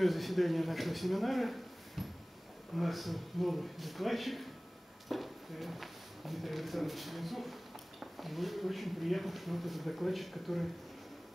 очередное заседание нашего семинара. У нас новый докладчик э, Дмитрий Александрович Семенцов. И очень приятно, что вот этот докладчик, который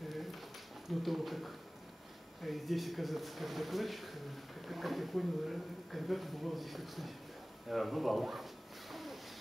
э, до того, как э, здесь оказаться как докладчик, как, как я понял, когда-то бывал здесь как слушатель. Бывал.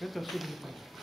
Это особенно понятно.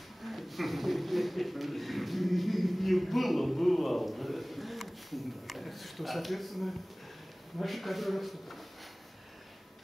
Не было, бывал. Что, соответственно, Наши кадры растут.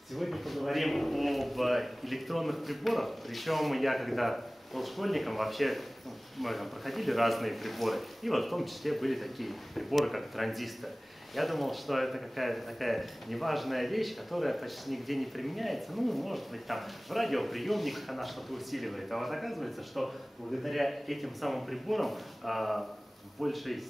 Сегодня поговорим об электронных приборах. Причем я, когда был школьником, вообще ну, мы там проходили разные приборы. И вот в том числе были такие приборы, как транзистор. Я думал, что это какая-то такая неважная вещь, которая почти нигде не применяется. Ну, может быть, там в радиоприемниках она что-то усиливает. А вот оказывается, что благодаря этим самым приборам э, в большей,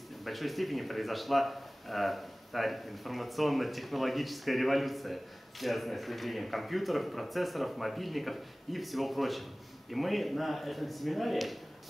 в большой степени произошла э, та информационно-технологическая революция, связанная с появлением компьютеров, процессоров, мобильников и всего прочего. И мы на этом семинаре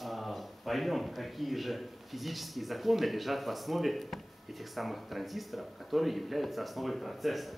а, поймем, какие же физические законы лежат в основе этих самых транзисторов, которые являются основой процессора.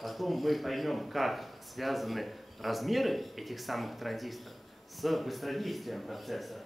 Потом мы поймем, как связаны размеры этих самых транзисторов с быстродействием процессора.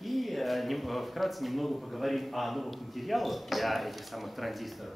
И э, э, вкратце немного поговорим о новых материалах для этих самых транзисторов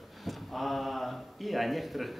и о некоторых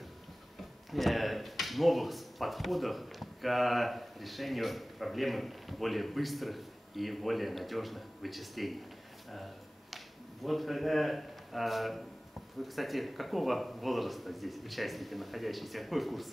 э, новых подходах к решению проблемы более быстрых и более надежных вычислений. А, вот когда... А, вы, кстати, какого возраста здесь участники находящиеся? Какой курс?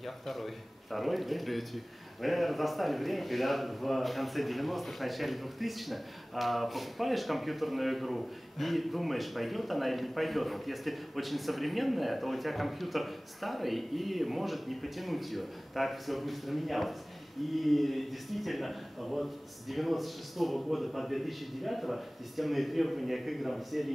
Я второй. Второй? Вы? Третий. Вы, наверное, застали время, когда в конце 90-х, начале 2000-х а, покупаешь компьютерную игру и думаешь, пойдет она или не пойдет. Вот если очень современная, то у тебя компьютер старый и может не потянуть ее. Так все быстро менялось. И действительно, вот с 96 -го года по 2009 системные требования к играм серии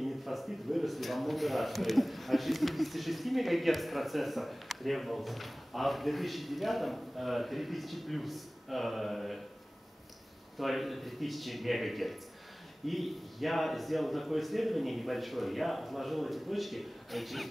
Need for Speed выросли во много раз. То есть от 66 МГц процессор требовался, а в 2009 3000 э, плюс, э, то 3000 МГц. И я сделал такое исследование небольшое, я вложил эти точки,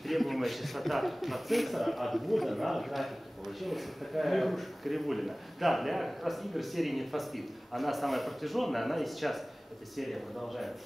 требуемая частота процессора от года на графике. Получилась вот такая кривулина. Да, для как раз игр серии Need for Speed. Она самая протяженная, она и сейчас, эта серия продолжается.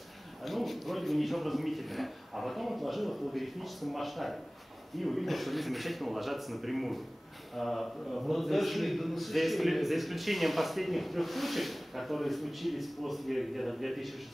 Ну, вроде бы ничего разумительного. А потом отложил их в логарифмическом масштабе и увидел, что они замечательно ложатся напрямую. А, э, вот за, за, исклю, за исключением последних трех точек, которые случились после где-то 2006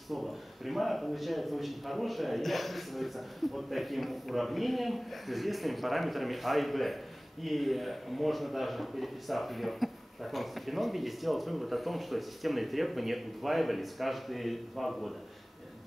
прямая получается очень хорошая и описывается вот таким уравнением с известными параметрами А и Б. И можно даже, переписав ее в таком степенном виде, сделать вывод о том, что системные требования удваивались каждые два года.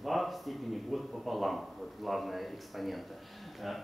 Два в степени год пополам, вот главная экспонента.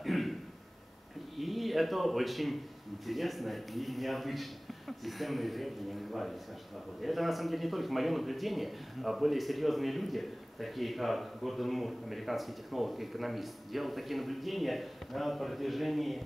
И это очень интересно и необычно. Системные требования удваивались каждые два года. Это на самом деле не только мое наблюдение, а более серьезные люди, такие как Гордон Мур, американский технолог и экономист, делал такие наблюдения на протяжении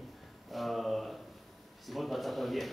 э, всего 20 века.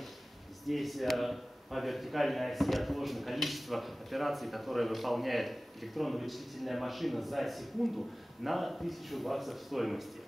Здесь э, по вертикальной оси отложено количество операций, которые выполняет электронно-вычислительная машина за секунду на 1000 баксов стоимости.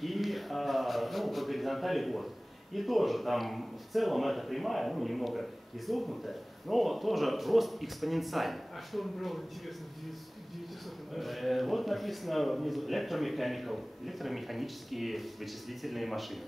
И э, ну, по горизонтали год. И тоже там в целом это прямая, ну немного изогнутая, но тоже рост экспоненциальный. А что он брал, интересно, в 900 э, Вот написано внизу electromechanical, электромеханические вычислительные машины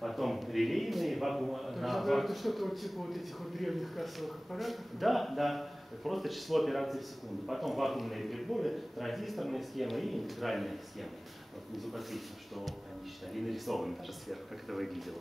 потом релейные вагоны. Это что-то вот типа вот этих вот древних кассовых аппаратов? Да, да. Просто число операций в секунду. Потом вакуумные приборы, транзисторные схемы и интегральные схемы. Вот внизу подписано, что они считали, и нарисованы даже сверху, как это выглядело.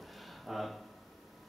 А,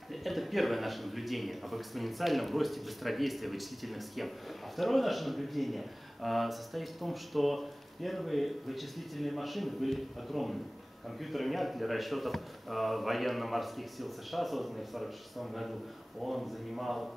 это первое наше наблюдение об экспоненциальном росте быстродействия вычислительных схем. А второе наше наблюдение а, состоит в том, что первые вычислительные машины были огромными компьютер МИАК для расчетов э, военно-морских сил США, созданный в 1946 году, он занимал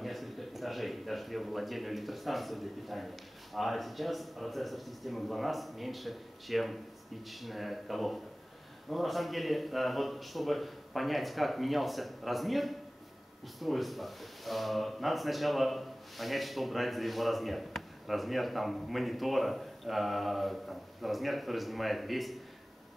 несколько этажей, даже требовал отдельную электростанцию для питания. А сейчас процессор системы GLONASS меньше, чем спичечная головка. Но на самом деле, э, вот чтобы понять, как менялся размер устройства, э, надо сначала понять, что брать за его размер. Размер там, монитора, э, там, размер, который занимает весь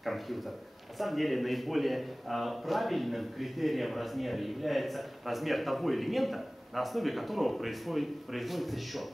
компьютер. На самом деле наиболее правильным критерием размера является размер того элемента, на основе которого происходит, производится счет.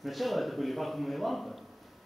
Сначала это были вакуумные лампы,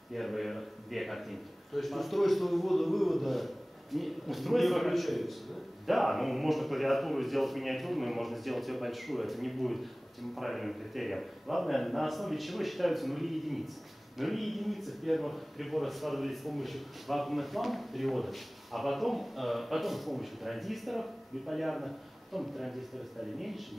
первые две картинки. То есть устройство ввода-вывода Не- не устройство, включается, да? да, ну можно клавиатуру сделать миниатюрную, можно сделать ее большую, это не будет тем правильным критерием. Главное, на основе чего считаются нули и единицы. Нули и единицы в первых приборах складывались с помощью вакуумных ламп диодов, а потом, э, потом с помощью транзисторов биполярных, потом транзисторы стали меньше,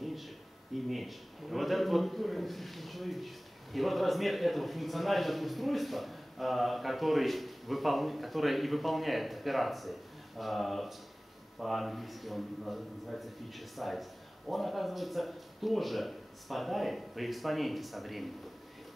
меньше и меньше. И вот этот вот не и вот размер этого функционального устройства, а, который выпол- которое и выполняет операции, по-английски он на- называется feature size, он, оказывается, тоже спадает по экспоненте со временем.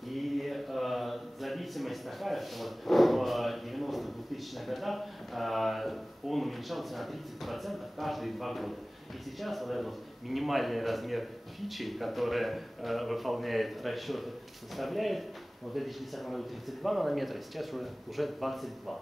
И э, зависимость такая, что вот в 90-2000-х годах э, он уменьшался на 30% каждые два года. И сейчас вот этот минимальный размер фичи, которая э, выполняет расчеты, составляет вот в 2010 году 32 нанометра, сейчас уже, уже 22.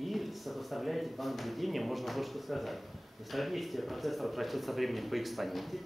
И сопоставляя эти два наблюдения, можно вот что сказать. Быстродействие процессоров растет со временем по экспоненте,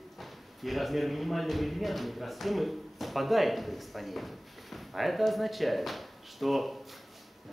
и размер минимального элемента микросхемы совпадает по экспоненте. А это означает, что,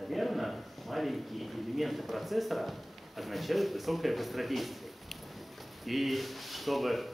наверное, маленькие элементы процессора означают высокое быстродействие. И чтобы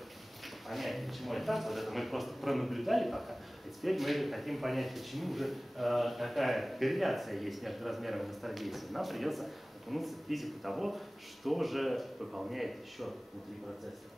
понять, почему это так, вот это мы просто пронаблюдали пока, и теперь мы хотим понять, почему же э, такая корреляция есть между размером и быстродействием. Нам придется окунуться в физику того, что же выполняет еще внутри процессора.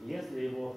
Если его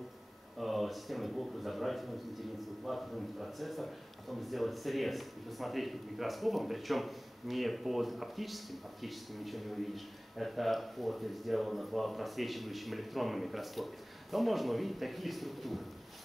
э, системный блок разобрать, вынуть материнскую плату, вынуть процессор, потом сделать срез и посмотреть под микроскопом, причем не под оптическим, оптическим ничего не увидишь, это вот сделано в просвечивающем электронном микроскопе, то можно увидеть такие структуры.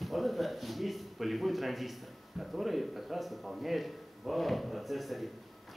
Вот это и есть полевой транзистор, который как раз выполняет в процессоре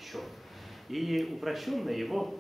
счет. И упрощенно его,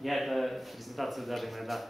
я эту презентацию даже иногда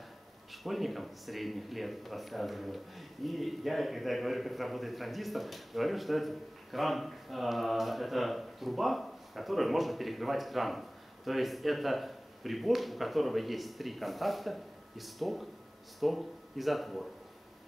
школьникам средних лет рассказываю. И я, когда я говорю, как работает транзистор, говорю, что это кран, э, это труба, которую можно перекрывать краном. То есть это прибор, у которого есть три контакта, исток, сток и затвор.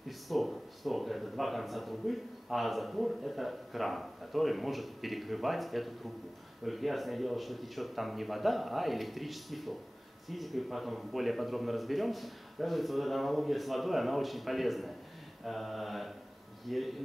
Исток, сток это два конца трубы, а затвор это кран, который может перекрывать эту трубу. Только ясное дело, что течет там не вода, а электрический ток. С физикой потом более подробно разберемся. Оказывается, вот эта аналогия с водой, она очень полезная. Э,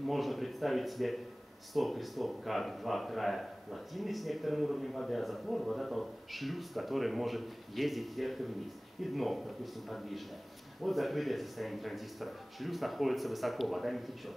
Можно представить себе сток и сток как два края плотины с некоторым уровнем воды, а затвор вот это вот шлюз, который может ездить вверх и вниз. И дно, допустим, подвижное. Вот закрытое состояние транзистора. Шлюз находится высоко, вода не течет.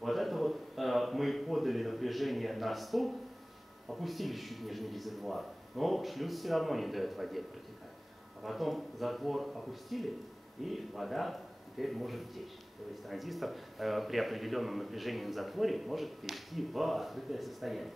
Вот это вот э, мы подали напряжение на сток, опустили чуть нижний резервуар, но шлюз все равно не дает воде протекать. А потом затвор опустили, и вода теперь может течь. То есть транзистор э, при определенном напряжении в затворе может перейти в открытое состояние.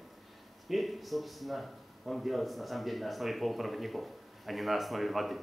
Теперь, собственно, он делается на самом деле на основе полупроводников, а не на основе воды.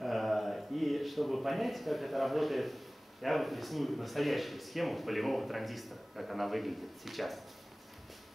Э, И чтобы понять, как это работает, я вот рисую настоящую схему полевого транзистора, как она выглядит сейчас.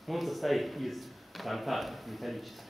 Он состоит из контактов металлических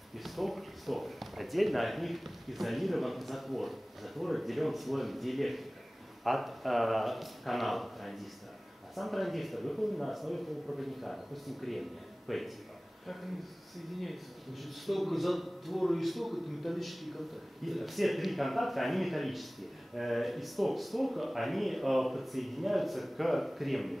сток, сток. Отдельно от них изолирован затвор. Затвор отделен слоем диэлектрика от э, канала транзистора. А сам транзистор выполнен на основе полупроводника, допустим, кремния, П-типа. Как они соединяются? Значит, сток затвора и сток это металлические контакты. И все три контакта, они металлические. Э, И сток стока, они э, подсоединяются к кремнию,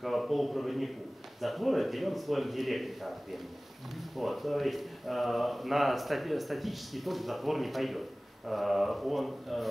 к полупроводнику. Затвор отделен слоем диэлектрика от кремния. Вот, то есть э, на стати- статический ток затвор не пойдет. Э, он, э,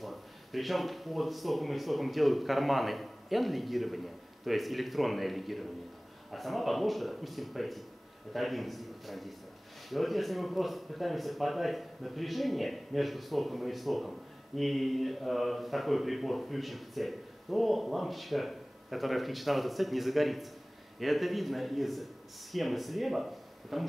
вот. Причем под стоком и стоком делают карманы N-легирования, то есть электронное легирование, а сама подложка, допустим, P-тип. Это один из типов транзисторов. И вот если мы просто пытаемся подать напряжение между стоком и стоком, и э, такой прибор включен в цепь, то лампочка, которая включена в эту цепь, не загорится. И это видно из схемы слева, потому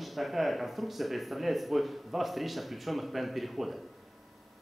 что такая конструкция представляет собой два встречно включенных PN-перехода.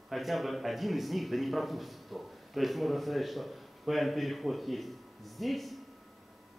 Хотя бы один из них да не пропустит ток. То есть можно сказать, что PN-переход есть здесь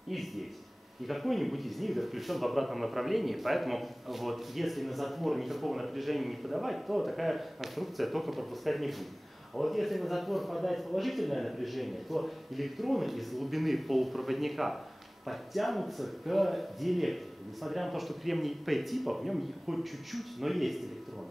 и здесь. И какой-нибудь из них включен в обратном направлении, поэтому вот, если на затвор никакого напряжения не подавать, то такая конструкция только пропускать не будет. А вот если на затвор подать положительное напряжение, то электроны из глубины полупроводника подтянутся к диэлектрике. Несмотря на то, что кремний P-типа, в нем хоть чуть-чуть, но есть электроны.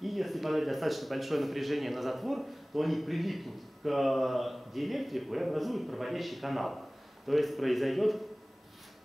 И если подать достаточно большое напряжение на затвор, то они прилипнут к диэлектрику и образуют проводящий канал. То есть произойдет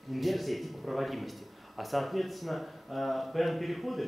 инверсия типа проводимости. А соответственно, э,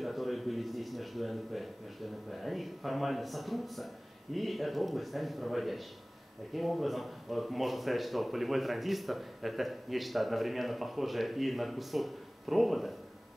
которые были здесь между НП, между НП, они формально сотрутся, и эта область станет проводящей. Таким образом, можно сказать, что полевой транзистор – это нечто одновременно похожее и на кусок провода,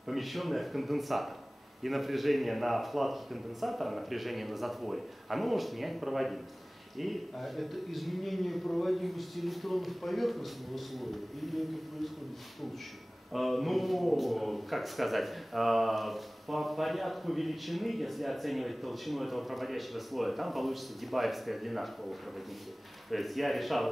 помещенное в конденсатор. И напряжение на вкладке конденсатора, напряжение на затворе, оно может менять проводимость. И... А это изменение проводимости электронов поверхностного слоя или это происходит в толще? А, ну, как сказать, а, по порядку величины, если оценивать толщину этого проводящего слоя, там получится дебаевская длина в полупроводнике. То есть я решал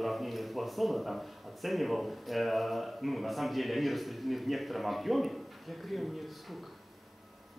уравнение Пуассона, там оценивал, э, ну, на самом деле они распределены в некотором объеме. Для кремния сколько?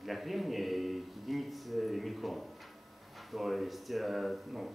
Для кремния единицы микрон. То есть, э, ну,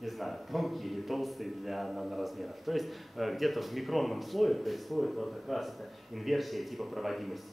не знаю, тонкие или толстые для наноразмеров. То есть э, где-то в микронном слое происходит вот как раз эта инверсия типа проводимости.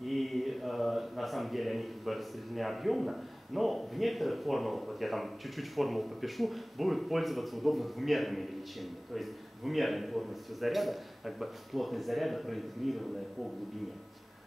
И э, на самом деле они как бы распределены объемно, но в некоторых формулах, вот я там чуть-чуть формулу попишу, будет пользоваться удобно двумерными величинами. То есть двумерной плотностью заряда, как бы плотность заряда проинтегрированная по глубине.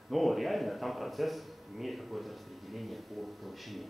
Но реально там процесс имеет какое-то распределение по толщине.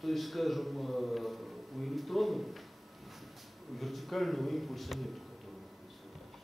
То есть, скажем, э, у электрона вертикального импульса нет,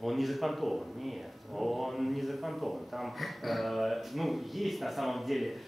он не заквантован, нет, он не заквантован. Там, э, ну, есть на самом деле,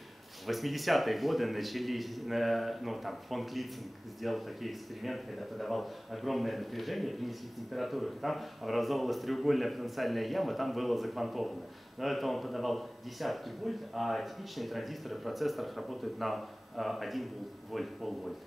в 80-е годы начались, э, ну, там, фон Клитцинг сделал такие эксперименты, когда подавал огромное напряжение при низких температурах, и там образовалась треугольная потенциальная яма, там было заквантовано. Но это он подавал десятки вольт, а типичные транзисторы в процессорах работают на 1 э, вольт, полвольта.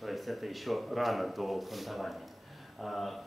То есть это еще рано до квантования. А,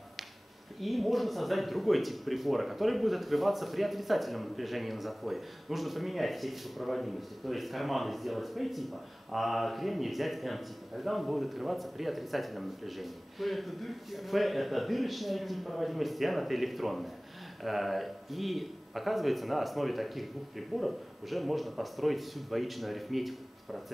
и можно создать другой тип прибора, который будет открываться при отрицательном напряжении на затворе. Нужно поменять все типы проводимости, то есть карманы сделать P-типа, а кремний взять N-типа. Тогда он будет открываться при отрицательном напряжении. P это дырки. P это дырочная тип проводимости, N это электронная. Э, и оказывается, на основе таких двух приборов уже можно построить всю двоичную арифметику в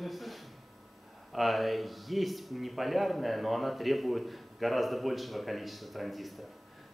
процессах. А, есть униполярная, но она требует гораздо большего количества транзисторов.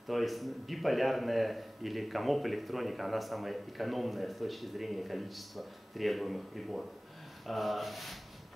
То есть биполярная или комоп электроника, она самая экономная с точки зрения количества требуемых приборов.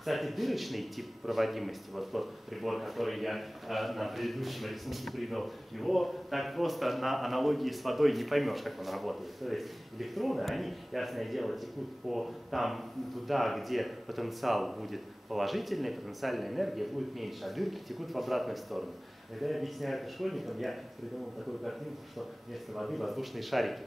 Кстати, дырочный тип проводимости, вот тот прибор, который я э, на предыдущем рисунке привел, его так просто на аналогии с водой не поймешь, как он работает. То есть электроны, они, ясное дело, текут по там, туда, где потенциал будет положительный, потенциальная энергия будет меньше, а дырки текут в обратную сторону. Когда я объясняю это школьникам, я придумал такую картинку, что вместо воды воздушные шарики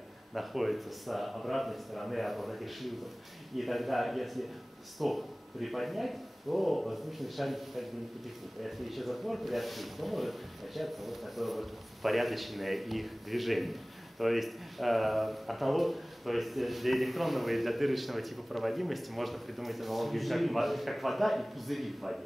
находятся с обратной стороны от вот этих шлюзов. И тогда, если сток приподнять, то воздушные шарики как бы не потекут. А если еще затвор приоткрыть, то может начаться вот такое вот порядочное их движение. То есть, э, аналог, то есть для электронного и для дырочного типа проводимости можно придумать аналогию как, как вода и пузыри в воде.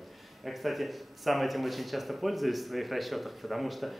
Я, кстати, сам этим очень часто пользуюсь в своих расчетах, потому что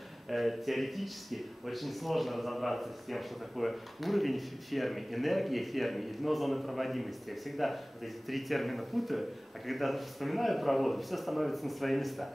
теоретически очень сложно разобраться с тем, что такое уровень фермы, энергия фермы и дно зоны проводимости. Я всегда вот эти три термина путаю, а когда вспоминаю про воду, все становится на свои места.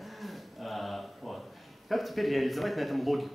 А, вот. Как теперь реализовать на этом логику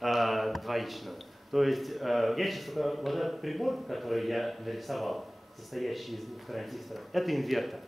а, двоичную? То есть э, я сейчас только вот этот прибор, который я нарисовал, состоящий из двух транзисторов, это инвертор.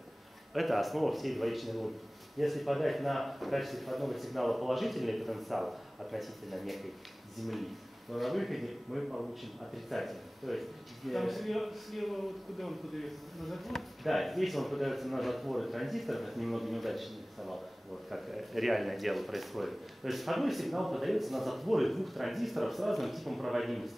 Это основа всей двоичной логики. Если подать на качестве входного сигнала положительный потенциал относительно некой Земли, то на выходе мы получим отрицательный. То есть, Там слева, слева вот куда он подается? На затвор? Да, здесь он подается на затворы транзисторов, это немного неудачно нарисовал, вот как реальное дело происходит. То есть входной сигнал подается на затворы двух транзисторов с разным типом проводимости.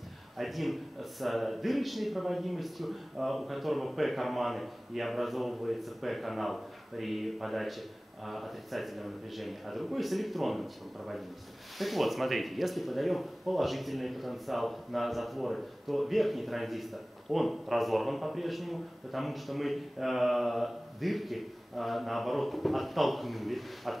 Один с дырочной проводимостью, а, у которого P карманы и образовывается P канал при подаче а, отрицательного напряжения, а другой с электронным типом проводимости. Так вот, смотрите, если подаем положительный потенциал на затворы, то верхний транзистор, он разорван по-прежнему, потому что мы э, дырки, э, наоборот, оттолкнули от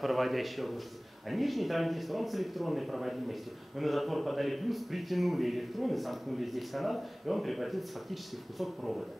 проводящей области. А нижний транзистор, он с электронной проводимостью. Мы на затвор подали плюс, притянули электроны, сомкнули здесь канал, и он превратился фактически в кусок провода.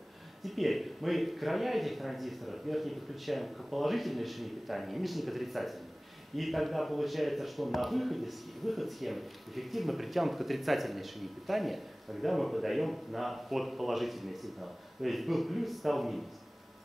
Теперь мы края этих транзисторов верхний подключаем к положительной шире питания, нижний к отрицательной. И тогда получается, что на выходе, выход схемы эффективно притянут к отрицательной шире питания, когда мы подаем на под положительный сигнал. То есть был плюс, стал минус.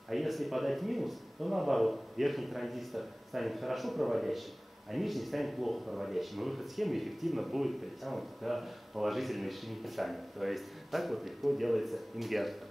А если подать минус, то наоборот, верхний транзистор станет хорошо проводящим, а нижний станет плохо проводящим. И выход схемы эффективно будет притянут к положительной шине питания. То есть так вот легко делается инвертор.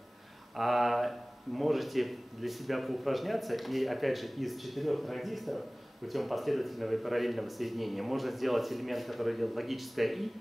А можете для себя поупражняться и опять же из четырех транзисторов путем последовательного и параллельного соединения можно сделать элемент, который делает логическое «и»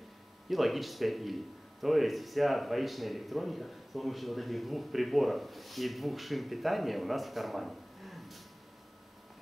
и логическое «или». То есть вся двоичная электроника с помощью вот этих двух приборов и двух шин питания у нас в кармане.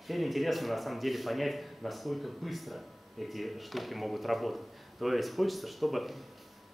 Теперь интересно на самом деле понять, насколько быстро эти штуки могут работать. То есть хочется, чтобы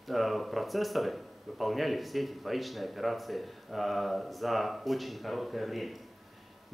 э, процессоры выполняли все эти двоичные операции э, за очень короткое время.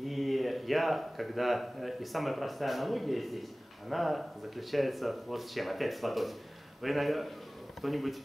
И я, когда... Э, и самая простая аналогия здесь, она заключается вот с чем? Опять с водой. Вы иногда... Кто-нибудь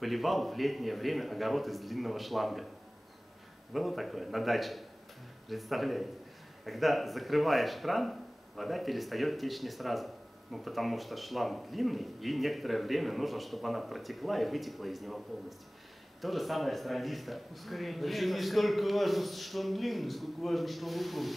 поливал в летнее время огород из длинного шланга? Было такое? На даче? Представляете? Когда закрываешь кран, вода перестает течь не сразу. Ну, потому что шланг длинный, и некоторое время нужно, чтобы она протекла и вытекла из него полностью. То же самое с транзистором. Ускорение. Причем не столько важно, что он длинный, сколько важно, что он упругий.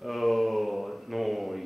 Э, ну,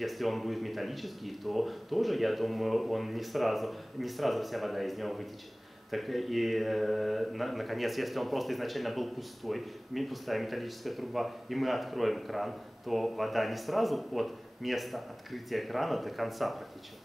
если он будет металлический, то тоже, я думаю, он не сразу, не сразу вся вода из него вытечет. Так и, э, на, наконец, если он просто изначально был пустой, пустая металлическая труба, и мы откроем кран, то вода не сразу от места открытия крана до конца протечет.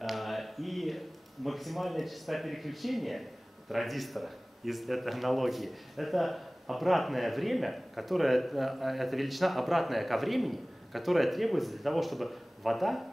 Э, и максимальная частота переключения транзистора из этой аналогии – это обратное время, которое, э, это величина обратная ко времени, которая требуется для того, чтобы вода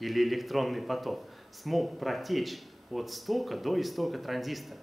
или электронный поток смог протечь от стока до истока транзистора.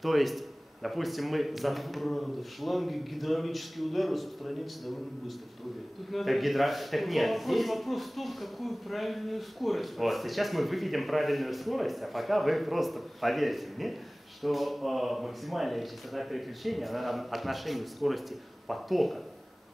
То есть, допустим, мы... За... Правда, в шланге гидравлический удар распространяется довольно быстро в трубе. Тут надо... Так, гидро... так нет, вопрос, здесь... вопрос в том, какую правильную скорость. Вот, сейчас мы выведем правильную скорость, а пока вы просто поверьте мне, что э, максимальная частота переключения она равна отношению скорости потока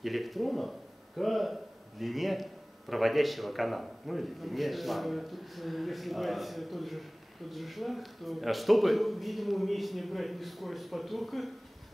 электронов к длине проводящего канала, ну или длине шланга. Тут, э, если А. брать э, тот же, тот же шланг, то, А Чтобы то, видимо, уместнее брать не скорость потока,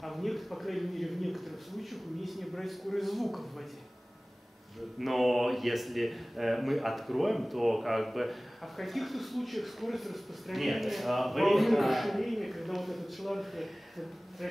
а в некоторых, по крайней мере, в некоторых случаях уместнее брать скорость звука в воде. Но если э, мы откроем, то как бы А в каких-то случаях скорость распространения нет, а, вы, а, когда вот этот шланг э,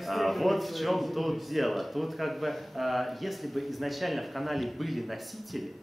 а, растягивается вот в чем тут дело. Тут как бы, а, если бы изначально в канале были носители,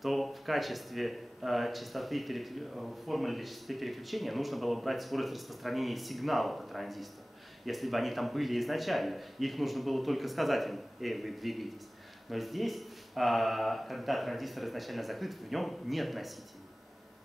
то в качестве а, частоты переклю- э, формулы для частоты переключения нужно было брать скорость распространения сигнала по транзистору. Если бы они там были изначально, их нужно было только сказать им, эй, вы двигаетесь. Но здесь, а, когда транзистор изначально закрыт, в нем нет носителей.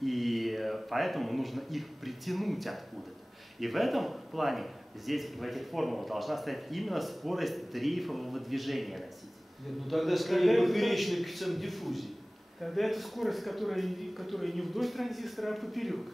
И поэтому нужно их притянуть откуда-то. И в этом плане здесь в этих формулах должна стоять именно скорость дрейфового движения носителя. Нет, ну тогда скорее поперечный коэффициент диффузии. Тогда это скорость, которая, не- которая не вдоль транзистора, а поперек.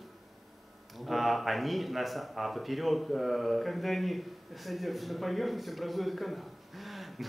Ну. А они нас, а поперек, э, Когда они садятся на поверхность, образуют канал.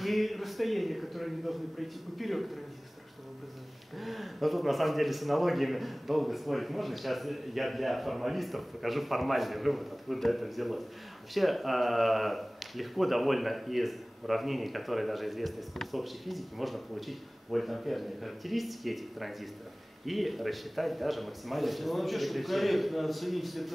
И расстояние, которое они должны пройти поперек транзистора, чтобы образовать. канал. ну тут на самом деле с аналогиями долго спорить можно. Сейчас я для формалистов покажу формальный вывод, откуда это взялось. Вообще э, легко довольно из уравнений, которые даже известны из курса общей физики, можно получить вольтамперные характеристики этих транзисторов и рассчитать даже максимальную Ну, вообще, чтобы корректно оценить это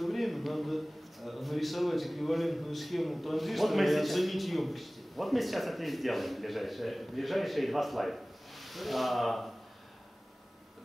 время, надо э, нарисовать эквивалентную схему Вот транзистора мы и сейчас- оценить емкости. Вот мы сейчас это и сделаем ближайшие, ближайшие два слайда. А,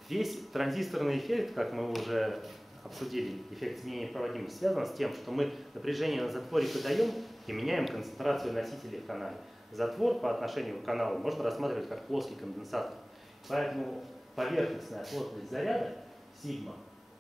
Весь транзисторный эффект, как мы уже обсудили, эффект изменения проводимости, связан с тем, что мы напряжение на затворе подаем и меняем концентрацию носителей в канале. Затвор по отношению к каналу можно рассматривать как плоский конденсатор. Поэтому поверхностная плотность заряда сигма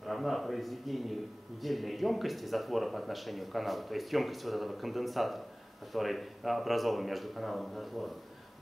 равна произведению удельной емкости затвора по отношению к каналу, то есть емкость вот этого конденсатора, который образован между каналом и затвором,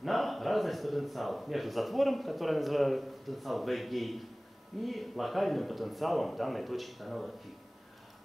на разность потенциалов между затвором, который я потенциал V-gate, и локальным потенциалом данной точки канала φ.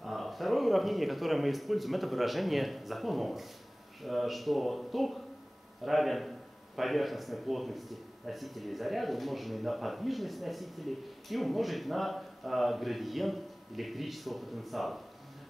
А второе уравнение, которое мы используем, это выражение закона Ома, э, что ток равен поверхностной плотности носителей заряда, умноженный на подвижность носителей и умножить на э, градиент электрического потенциала.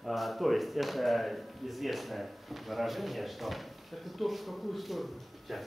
А, то есть это известное выражение, что... Это ток в какую сторону? Сейчас.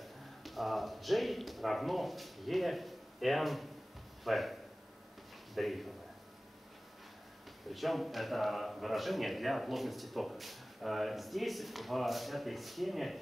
А, J равно E N V дрейфовая. Причем это выражение для плотности тока. А, здесь в этой схеме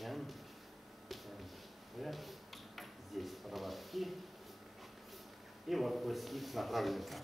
N, V, здесь проводки и вот ось X направленный знак.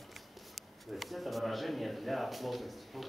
То есть это выражение для плотности тока,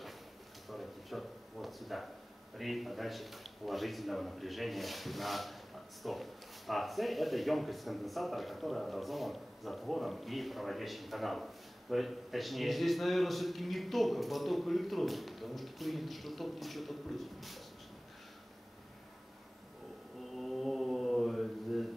которая течет вот сюда при подаче положительного напряжения на стоп. А С – это емкость конденсатора, которая образована затвором и проводящим каналом. То есть, точнее... Здесь, наверное, все-таки не ток, а поток электронов, потому что принято, что ток течет от плюса.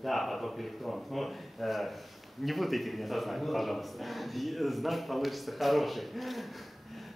Да, поток электронов. Ну, э, не путайте меня за знак, пожалуйста. Знак получится хороший.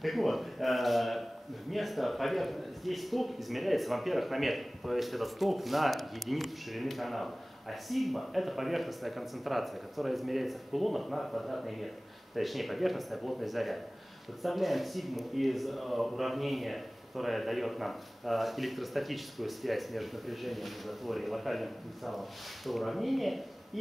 Так вот, э, вместо поверхности, здесь ток измеряется в амперах на метр, то есть это ток на единицу ширины канала. А сигма – это поверхностная концентрация, которая измеряется в кулонах на квадратный метр, точнее поверхностная плотность заряда. Представляем сигму из э, уравнения, которое дает нам э, электростатическую связь между напряжением на затворе и локальным потенциалом, то уравнение, и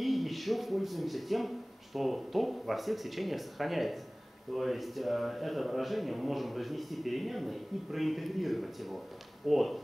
еще пользуемся тем, что ток во всех сечениях сохраняется. То есть э, это выражение мы можем разнести переменной и проинтегрировать его от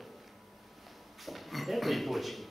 этой точки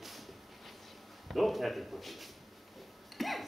до этой точки.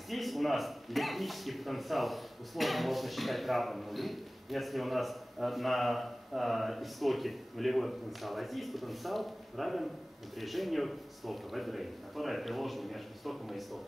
Здесь у нас электрический потенциал условно можно считать равным нулю, если у нас э, на э, истоке нулевой потенциал, а здесь потенциал равен напряжению стока, V-drain, которое приложено между истоком и истоком.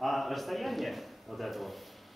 А расстояние вот этого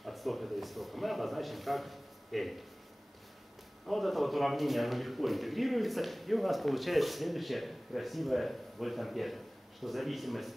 от стока до истока мы обозначим как L. Ну, вот это вот уравнение, оно легко интегрируется, и у нас получается следующее красивое вольтампер, что зависимость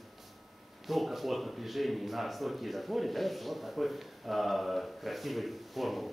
тока от напряжения на стоке и затворе дается вот такой э, красивой формулой.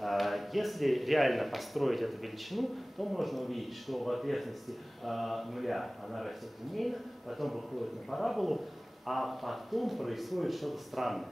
Э, если реально построить эту величину, то можно увидеть, что в ответственности э, нуля она растет линейно, потом выходит на параболу, а потом происходит что-то странное.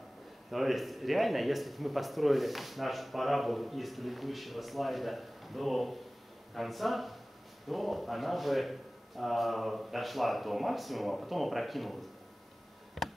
То есть реально, если бы мы построили нашу параболу из предыдущего слайда до конца, то она бы э, дошла до максимума, а потом опрокинулась.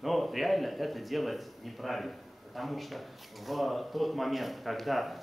Но реально это делать неправильно, потому что в тот момент, когда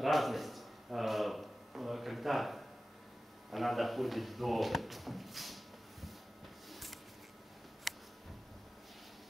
разность, э, когда она доходит до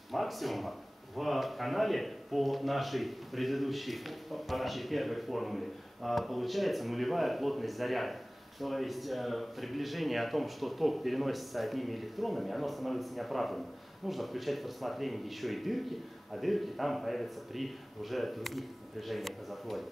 максимума, в канале по нашей предыдущей, по нашей первой формуле а, получается нулевая плотность заряда. То есть э, приближение о том, что ток переносится одними электронами, оно становится неоправданным. Нужно включать в рассмотрение еще и дырки, а дырки там появятся при уже других напряжениях на затворе.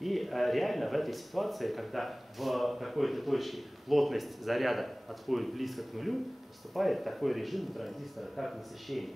И э, реально в этой ситуации, когда в какой-то точке плотность заряда отходит близко к нулю, поступает такой режим транзистора, как насыщение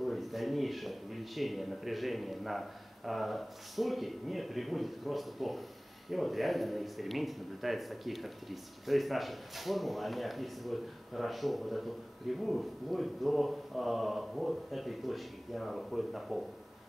то есть дальнейшее увеличение напряжения на э, стоке не приводит к росту тока. И вот реально на эксперименте наблюдаются такие характеристики. То есть наши формулы, они описывают хорошо вот эту кривую вплоть до э, вот этой точки, где она выходит на пол.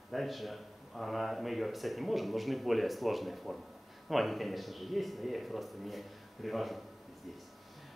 Дальше она, мы ее описать не можем, нужны более сложные формулы. Ну, они, конечно же, есть, но я их просто не привожу здесь.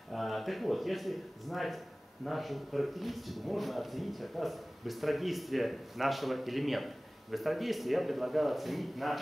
А, так вот, если знать нашу характеристику, можно оценить как раз быстродействие нашего элемента. Быстродействие я предлагаю оценить на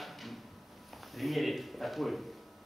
примере такой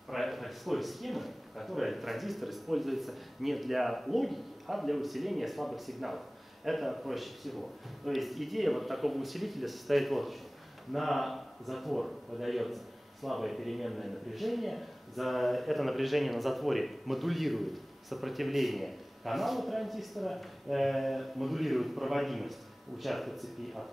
простой схемы, в которой транзистор используется не для логики, а для усиления слабых сигналов. Это проще всего. То есть идея вот такого усилителя состоит вот в чем. На затвор подается слабое переменное напряжение. За это напряжение на затворе модулирует сопротивление канала транзистора, э, модулирует проводимость участка цепи от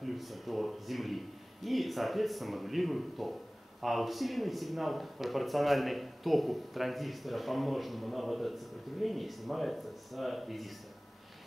плюса до земли и, соответственно, модулирует ток. А усиленный сигнал, пропорциональный току транзистора, помноженному на вот это сопротивление, снимается с резистора.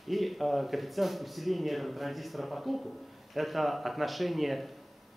И э, коэффициент усиления этого транзистора по току – это отношение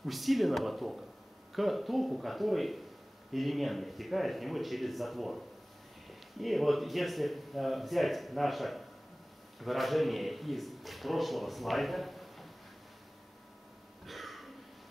усиленного тока к току, который переменный втекает в него через затвор. И вот если э, взять наше выражение из прошлого слайда,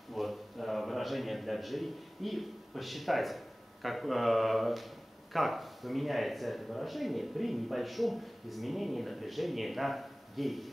вот, э, выражение для G, и посчитать, как, э, как поменяется это выражение при небольшом изменении напряжения на гейте,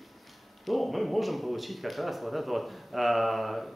то мы можем получить как раз вот эту вот э,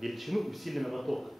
величину усиленного тока.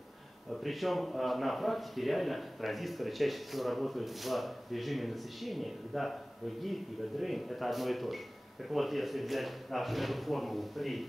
Причем на практике реально транзисторы чаще всего работают в режиме насыщения, когда V-гейт и V-drain это одно и то же. Так вот, если взять нашу эту формулу при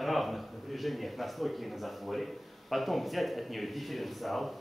равных напряжениях на стоке и на затворе, потом взять от нее дифференциал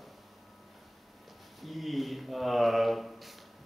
и э,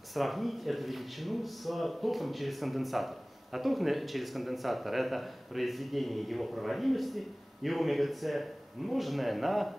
сравнить эту величину с током через конденсатор. А ток через конденсатор это произведение его проводимости и омега С, умноженное на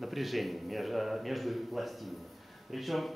напряжение между, между пластинами. Причем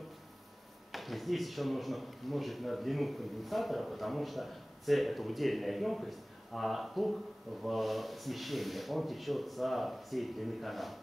здесь еще нужно умножить на длину конденсатора, потому что С это удельная емкость, а ток в смещении, он течет за всей длины канала.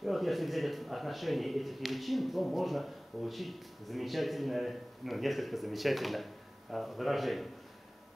И вот если взять отношение этих величин, то можно получить замечательное, ну, несколько замечательных э, выражений.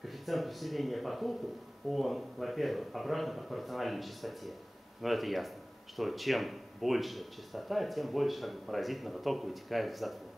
Коэффициент усиления по току, он, во-первых, обратно пропорционален частоте. Но это ясно, что чем больше частота, тем больше как бы, паразитного тока вытекает в затвор.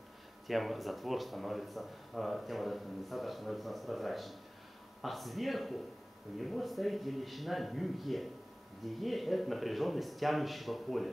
Тем затвор становится, э, тем этот конденсатор становится у нас прозрачным. А сверху у него стоит величина μe, где e это напряженность тянущего поля.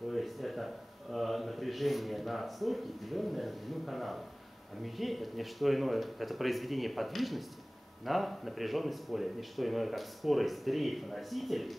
То есть это э, напряжение на стойке, деленное на длину канала. А μe это не что иное, это произведение подвижности на напряженность поля. Это не что иное, как скорость дрейфа носителей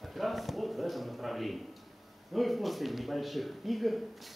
как раз вот в этом направлении. Ну и после небольших игр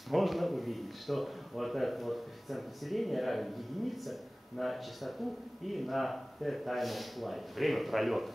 можно увидеть, что вот этот вот коэффициент усиления равен единице, на частоту и на t-time of flight, время пролета.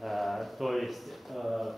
Э, то есть э,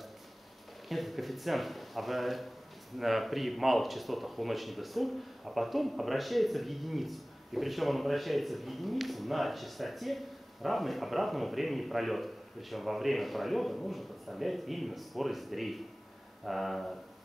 этот коэффициент э, при малых частотах он очень высок, а потом обращается в единицу. И причем он обращается в единицу на частоте, равной обратному времени пролета. Причем во время пролета нужно подставлять именно скорость дрейфа.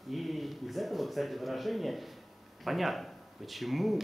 И из этого, кстати, выражения понятно, почему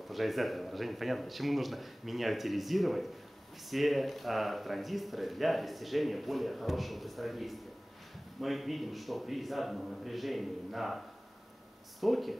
вот уже из этого выражения понятно, почему нужно миниатюризировать все э, транзисторы для достижения более хорошего быстродействия. Мы видим, что при заданном напряжении на стоке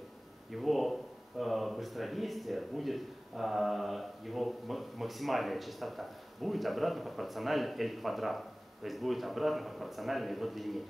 его э, быстродействие будет, э, его максимальная частота будет обратно пропорциональна L квадрат, то есть будет обратно пропорциональна его длине.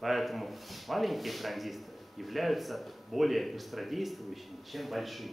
Поэтому маленькие транзисторы являются более быстродействующими, чем большие.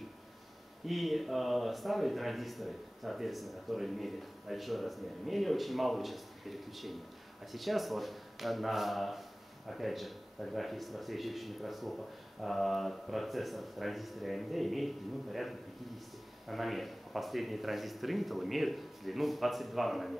И э, старые транзисторы, соответственно, которые имели большой размер, имели очень малую частоту переключения. А сейчас вот э, на, опять же, фотографии с просвечивающего микроскопа э, процессор в транзисторе AMD имеет длину порядка 50 нанометров, а последние транзисторы Intel имеют длину 22 нанометра.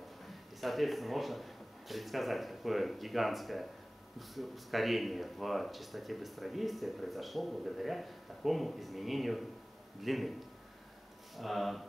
И, соответственно, можно предсказать, какое гигантское ускорение в частоте быстродействия произошло благодаря такому изменению длины. А,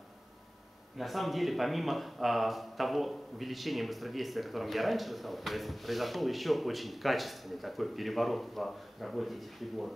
на самом деле, помимо а, того увеличения быстродействия, о котором я раньше рассказал, произошел еще очень качественный такой переворот в работе этих приборов.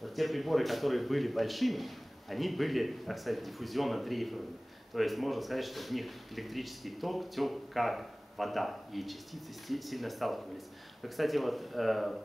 Вот те приборы, которые были большими, они были, так сказать, диффузионно-дрейфовыми. То есть можно сказать, что в них электрический ток тек как вода, и частицы сильно сталкивались. Кстати, вот э,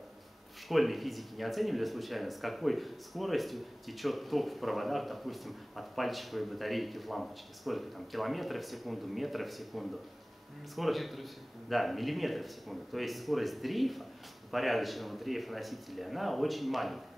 в школьной физике не оценивали случайно, с какой скоростью течет ток в проводах, допустим, от пальчиковой батарейки в лампочке? Сколько там? Километров в секунду, метров в секунду? Скорость? Миллиметров в секунду. Да, миллиметров в секунду. То есть скорость дрейфа, упорядоченного дрейфа носителя, она очень маленькая.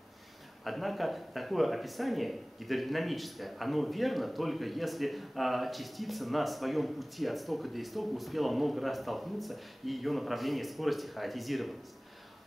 Однако такое описание гидродинамическое, оно верно только если а, частица на своем пути от стока до истока успела много раз столкнуться и ее направление скорости хаотизировалось.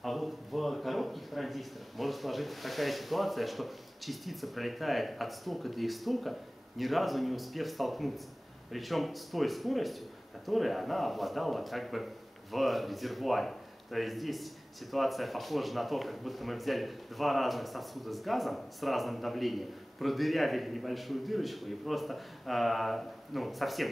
А вот в коротких транзисторах может сложиться такая ситуация, что частица пролетает от стока до истока ни разу не успев столкнуться. Причем с той скоростью, которой она обладала как бы в резервуаре. То есть здесь ситуация похожа на то, как будто мы взяли два разных сосуда с газом с разным давлением, продырявили небольшую дырочку и просто, э, ну, совсем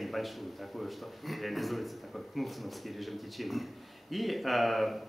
небольшую, такую, что реализуется такой кнутсоновский режим течения. И э,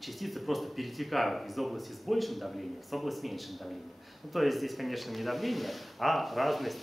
частицы просто перетекают из области с большим давлением в область с меньшим давлением. Ну, то есть здесь, конечно, не давление, а разность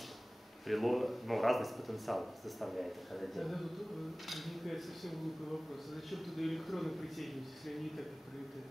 прило... ну, разность потенциалов заставляет их это делать. Тогда тут э, возникает совсем глупый вопрос. А зачем туда электроны притягивать, если они и так и прилетают?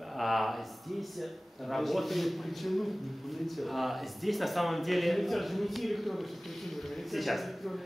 А здесь работает... притянуть, не полетят. А, здесь на самом деле... Летят же не те электроны, что притянули, а Сейчас. электроны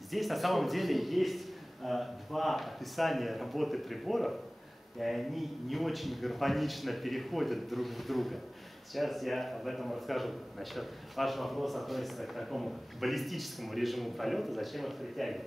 Здесь на самом деле есть два описания работы приборов, и они не очень гармонично переходят друг в друга. Сейчас я об этом расскажу. Насчет вашего вопроса относится к такому баллистическому режиму полета, зачем их притягивать.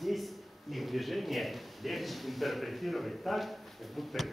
Здесь их движение легче интерпретировать так, как будто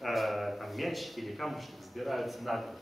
э, там, мячики или камушки взбираются на голову.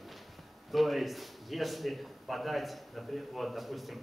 То есть, если подать, например, вот, допустим,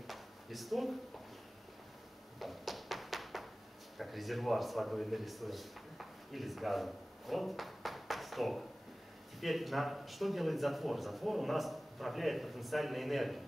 листок, как резервуар с водой нарисуем, или с газом. Вот сток. Теперь на, что делает затвор? Затвор у нас управляет потенциальной энергией.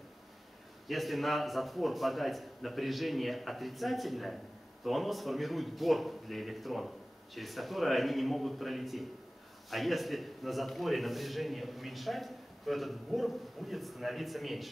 Если на затвор подать напряжение отрицательное, то оно сформирует горб для электронов, через который они не могут пролететь. А если на затворе напряжение уменьшать, то этот горб будет становиться меньше.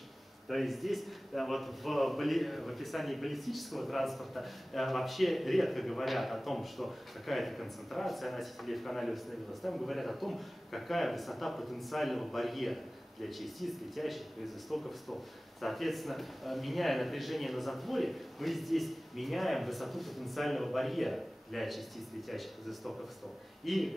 То есть здесь э, вот в, в описании баллистического транспорта э, вообще редко говорят о том, что какая-то концентрация носителей в канале установилась. Там говорят о том, какая высота потенциального барьера для частиц, летящих из истока в сток. Соответственно, э, меняя напряжение на затворе, мы здесь меняем высоту потенциального барьера для частиц, летящих из истока в сток. И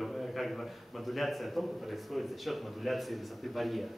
как бы модуляция тока происходит за счет модуляции высоты барьера.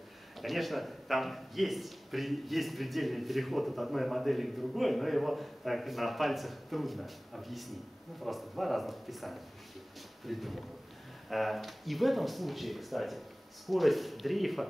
Конечно, там есть, при- есть предельный переход от одной модели к другой, но его так на пальцах трудно объяснить. Ну, просто два разных описания придуманы. Э, И в этом случае, кстати, скорость дрейфа,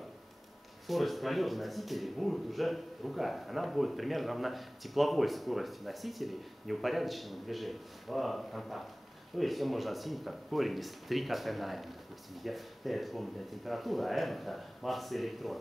скорость пролета носителей будет уже другая. Она будет примерно равна тепловой скорости носителей неупорядоченного движения в контакте. То есть ее можно оценить как корень из 3 КТ на М, допустим, где Т это комнатная температура, а М это масса электрона.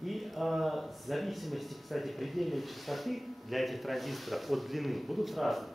И э, в зависимости, кстати, предельной частоты для этих транзисторов от длины будут разные.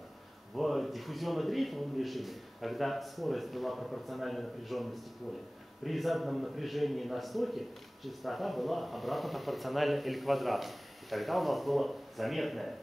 В диффузионно-дрейфовом режиме, когда скорость была пропорциональна напряженности поля, при заданном напряжении на стоке частота была обратно пропорциональна L квадрату. И тогда у нас было заметное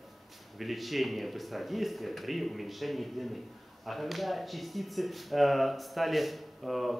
увеличение быстродействия при уменьшении длины. А когда частицы э, стали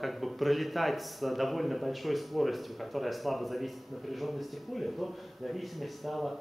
как бы пролетать с довольно большой скоростью, которая слабо зависит от напряженности поля, то зависимость стала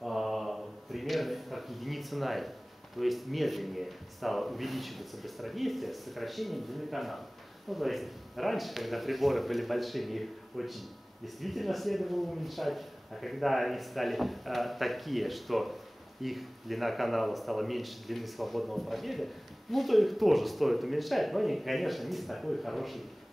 э, примерно как единица на это. То есть медленнее стало увеличиваться быстродействие с сокращением длины канала. Ну, то есть раньше, когда приборы были большими, их очень действительно следовало уменьшать, а когда они стали э, такие, что их длина канала стала меньше длины свободного пробега, ну то их тоже стоит уменьшать, но они, конечно, не с такой хорошей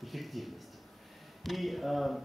эффективностью. И э,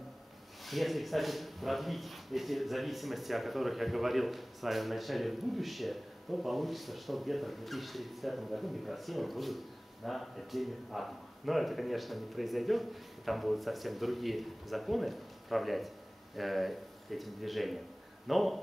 если, кстати, продлить эти зависимости, о которых я говорил в начале в будущее, то получится, что где-то в 2035 году микросхемы будут на отдельных атомах. Но это, конечно, не произойдет, и там будут совсем другие законы управлять э, этим движением. Но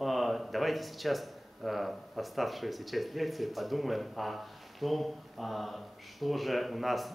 э, давайте сейчас э, оставшуюся часть лекции подумаем о том, а, что же у нас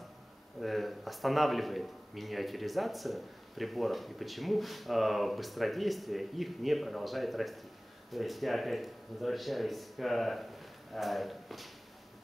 э, останавливает миниатюризацию приборов и почему э, быстродействие их не продолжает расти. То есть я опять возвращаюсь к, э,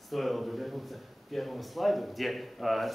стоило бы вернуться к первому слайду, где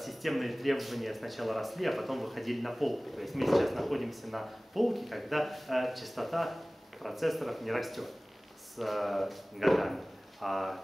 системные требования сначала росли, а потом выходили на полку. То есть мы сейчас находимся на полке, когда частота процессоров не растет с годами. А,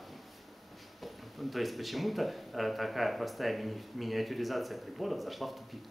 то есть почему-то э, такая простая мини- миниатюризация приборов зашла в тупик.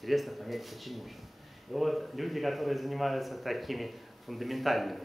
Интересно понять, почему же. И вот люди, которые занимаются такими фундаментальными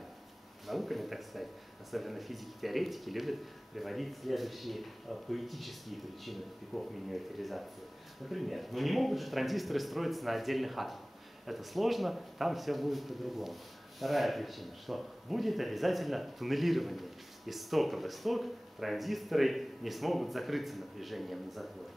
науками, так сказать, особенно физики-теоретики, любят приводить следующие э, поэтические причины тупиков миниатюризации. Например, ну не могут же транзисторы строиться на отдельных атомах. Это сложно, там все будет по-другому. вторая причина, что будет обязательно туннелирование из стока в исток, транзисторы не смогут закрыться напряжением на затворе.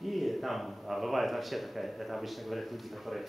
И там а, бывает вообще такая, это обычно говорят люди, которые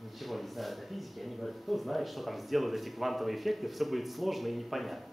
ничего не знают о физике, они говорят, кто знает, что там сделают эти квантовые эффекты, все будет сложно и непонятно.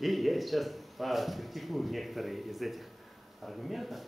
И я сейчас покритикую некоторые из этих аргументов.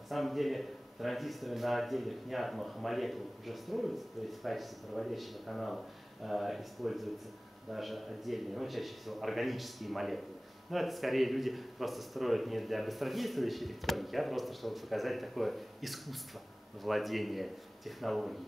На самом деле транзисторы на отдельных неатомах молекулах уже строятся, то есть в качестве проводящего канала э, используются даже отдельные, ну чаще всего органические молекулы. Но это скорее люди просто строят не для быстродействующей электроники, а просто чтобы показать такое искусство владения технологией.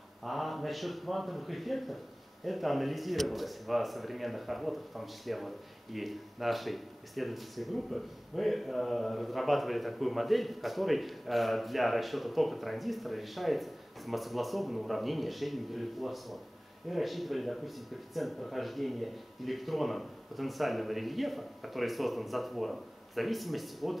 А насчет квантовых эффектов, это анализировалось в современных работах, в том числе вот и нашей исследовательской группы. Мы э, разрабатывали такую модель, в которой э, для расчета тока транзистора решается самосогласованное уравнение Шейдингера-Пуассона. И рассчитывали, допустим, коэффициент прохождения электроном потенциального рельефа, который создан затвором, в зависимости от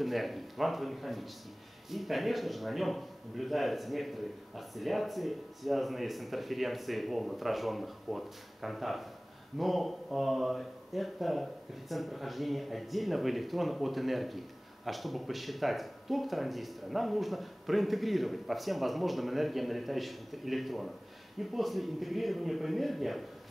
энергии, квантово-механический. И, конечно же, на нем наблюдаются некоторые осцилляции, связанные с интерференцией волн, отраженных от контакта. Но э, это коэффициент прохождения отдельного электрона от энергии. А чтобы посчитать ток транзистора, нам нужно проинтегрировать по всем возможным энергиям налетающих электронов. И после интегрирования по энергиям, в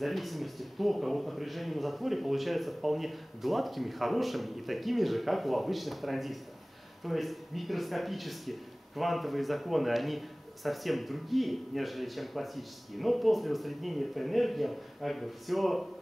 зависимости тока от напряжения на затворе, получаются вполне гладкими, хорошими и такими же, как у обычных транзисторов. То есть микроскопически квантовые законы, они совсем другие, нежели чем классические, но после усреднения по энергиям как бы все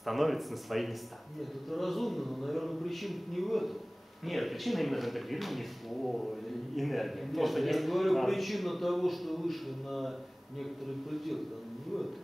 становится на свои места. Нет, это разумно, но, наверное, причина не в этом. Нет, причина именно в интегрировании по энергиям. Нет, я есть, говорю, а... причина того, что вышли на некоторый предел, там не в этом.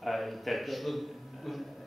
А, так, что,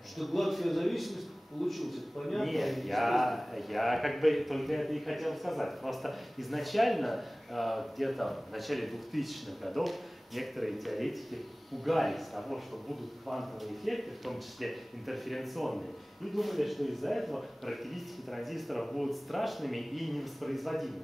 что гладкая зависимость получилось, это понятно? Нет, я, я как бы только это и хотел сказать. Просто изначально, э, где-то в начале 2000-х годов, некоторые теоретики пугались того, что будут квантовые эффекты, в том числе интерференционные, и думали, что из-за этого характеристики транзисторов будут страшными и невоспроизводимыми.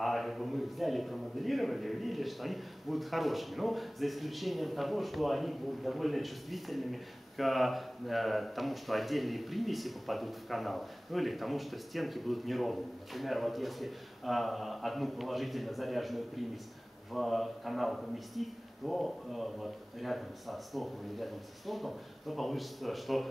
А как бы мы взяли, промоделировали, увидели, что они будут хорошими. Но за исключением того, что они будут довольно чувствительными к э, тому, что отдельные примеси попадут в канал, ну или к тому, что стенки будут неровными. Например, вот если э, одну положительно заряженную примесь в канал поместить, то э, вот рядом со стоком или рядом со стоком, то получится, что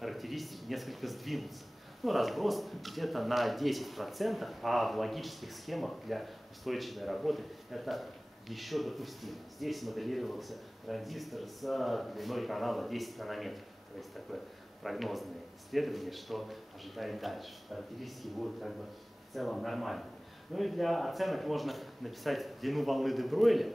характеристики несколько сдвинутся. Ну, разброс где-то на 10%, а в логических схемах для устойчивой работы это еще допустимо. Здесь моделировался транзистор с длиной канала 10 нанометров то есть такое прогнозное исследование, что ожидает дальше. Характеристики будут как бы в целом нормальными. Ну и для оценок можно написать длину волны де Бройля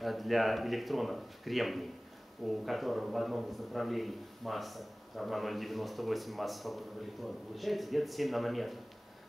э, для электронов в кремнии, у которого в одном из направлений масса равна 0,98 массы свободного электрона, получается где-то 7 нанометров.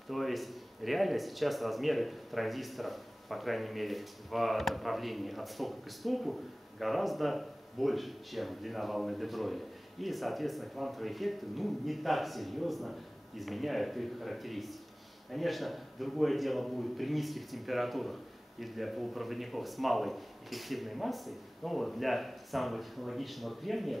То есть реально сейчас размеры транзисторов, по крайней мере, в направлении от стока к истоку гораздо больше, чем длина волны де Бройля. И, соответственно, квантовые эффекты ну, не так серьезно изменяют их характеристики. Конечно, другое дело будет при низких температурах и для полупроводников с малой эффективной массой, но вот для самого технологичного кремния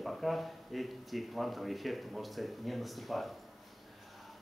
пока эти квантовые эффекты, можно сказать, не наступают.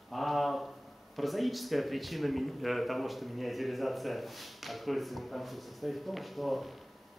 А прозаическая причина э, того, что миниатюризация отходит к концу, состоит в том, что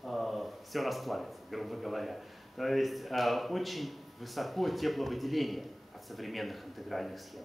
э, все расплавится, грубо говоря. То есть э, очень высоко тепловыделение от современных интегральных схем.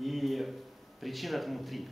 И причин этому три.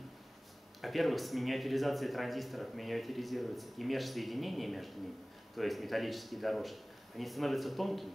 Во-первых, с миниатюризацией транзисторов миниатюризируются и межсоединения между ними, то есть металлические дорожки. Они становятся тонкими,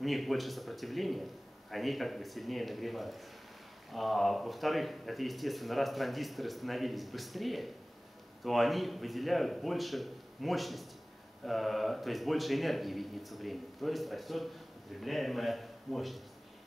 у них больше сопротивления, они как бы сильнее нагреваются. А, во-вторых, это естественно, раз транзисторы становились быстрее, то они выделяют больше мощности, э, то есть больше энергии видится времени, то есть растет потребляемая мощность.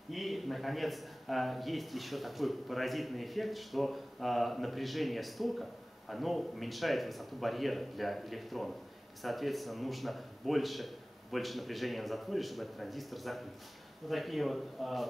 И, наконец, а, есть еще такой паразитный эффект, что а, напряжение стока оно уменьшает высоту барьера для электронов. И, соответственно, нужно больше, больше напряжения на затворе, чтобы этот транзистор закрыть. Ну, такие вот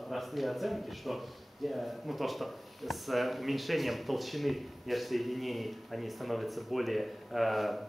простые оценки, что ну, то, что с уменьшением толщины межсоединений они становятся более, э,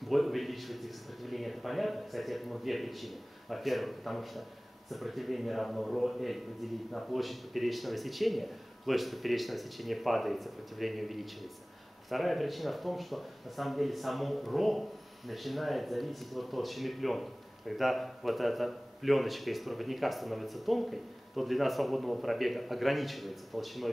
увеличивать их сопротивление, это понятно. Кстати, этому две причины. Во-первых, потому что сопротивление равно ρL поделить на площадь поперечного сечения, площадь поперечного сечения падает, сопротивление увеличивается. Вторая причина в том, что на самом деле само ρ начинает зависеть от толщины пленки. Когда вот эта пленочка из проводника становится тонкой, то длина свободного пробега ограничивается толщиной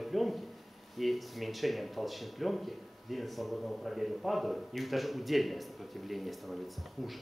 пленки, и с уменьшением толщин пленки длины свободного пробега падают, и даже удельное сопротивление становится хуже.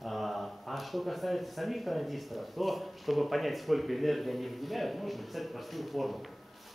А, а что касается самих транзисторов, то, чтобы понять, сколько энергии они выделяют, нужно написать простую формулу.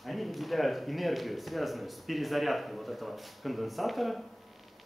Они выделяют энергию, связанную с перезарядкой вот этого конденсатора,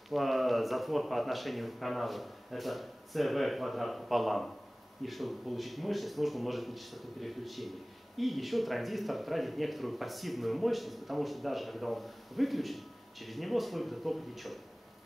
затвор по отношению к каналу, это CV квадрат пополам. И чтобы получить мощность, нужно умножить на частоту переключения. И еще транзистор тратит некоторую пассивную мощность, потому что даже когда он выключен, через него сколько ток течет,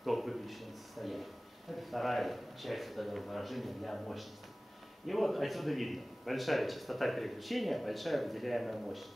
ток выключенного состояния. Это вторая часть вот этого выражения для мощности. И вот отсюда видно, большая частота переключения, большая выделяемая мощность.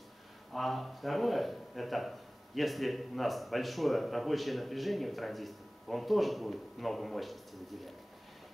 А второе, это если у нас большое рабочее напряжение у транзистора, то он тоже будет много мощности выделять.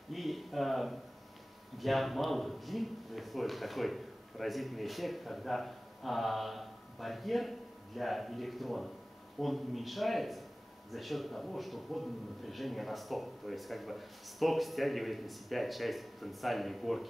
И э, для малых длин происходит такой поразительный эффект, когда э, барьер для электрона, он уменьшается за счет того, что подано напряжение на сток. То есть как бы сток стягивает на себя часть потенциальной горки.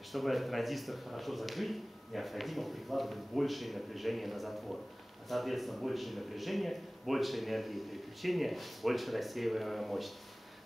И чтобы этот транзистор хорошо закрыть, необходимо прикладывать большее напряжение на затвор. А соответственно, большее напряжение, больше энергии переключения, больше рассеиваемая мощность.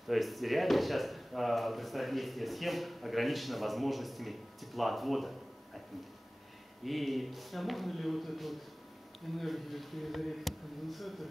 То есть реально сейчас э, быстродействие схем ограничено возможностями теплоотвода от них. И... А можно ли вот эту вот энергию перезарядки конденсатора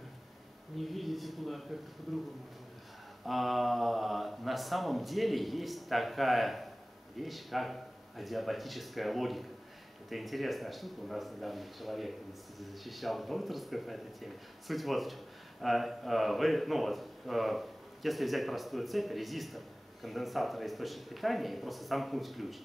не в виде тепла, а как-то по-другому а, На самом деле есть такая вещь, как адиабатическая логика. Это интересная штука, у нас недавно человек защищал докторскую по этой теме. Суть вот в чем. А, а, вы, ну вот, а, если взять простую цепь, резистор, конденсатора, источник питания и просто замкнуть ключ,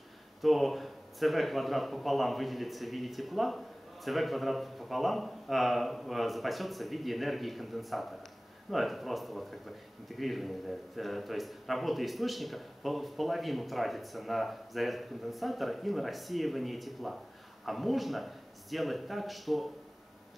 то CV квадрат пополам выделится в виде тепла, CV квадрат пополам э, запасется в виде энергии конденсатора. Ну, это просто вот как бы интегрирование. Да, это, то есть работа источника в половину тратится на зарядку конденсатора и на рассеивание тепла. А можно сделать так, что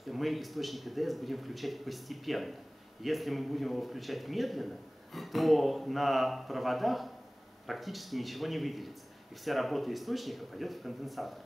мы источник ЭДС будем включать постепенно. Если мы будем его включать медленно, то на проводах практически ничего не выделится. И вся работа источника пойдет в конденсатор.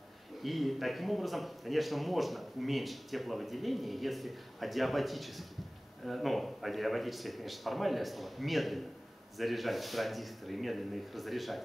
И таким образом, конечно, можно уменьшить тепловыделение, если адиабатически, э, ну, адиабатически, конечно, формальное слово, медленно заряжать транзисторы и медленно их разряжать.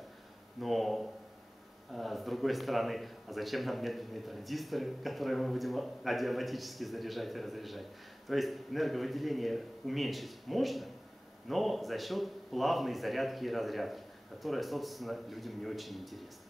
Но а, с другой стороны, а зачем нам медленные транзисторы, которые мы будем адиабатически заряжать и разряжать? То есть энерговыделение уменьшить можно, но за счет плавной зарядки и разрядки, которая, собственно, людям не очень интересна.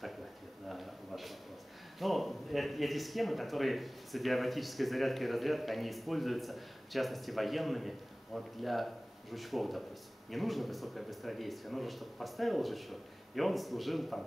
Такой ответ на ваш вопрос. Но эти схемы, которые с адиабатической зарядкой и разрядкой, они используются, в частности, военными, вот для жучков, допустим. Не нужно высокое быстродействие, нужно, чтобы поставил жучок, и он служил там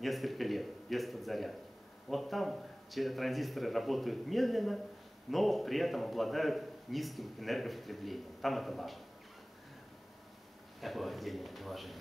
несколько лет без подзарядки. Вот там транзисторы работают медленно, но при этом обладают низким энергопотреблением. Там это важно. Такое отдельное положение.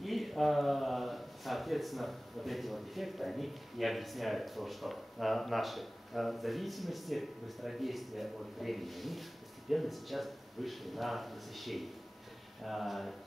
И, а, соответственно, вот эти вот эффекты, они и объясняют то, что а, наши а, зависимости, быстродействия от времени, они постепенно сейчас вышли на насыщение.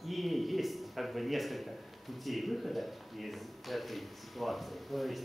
И есть как бы несколько путей выхода из этой ситуации. То есть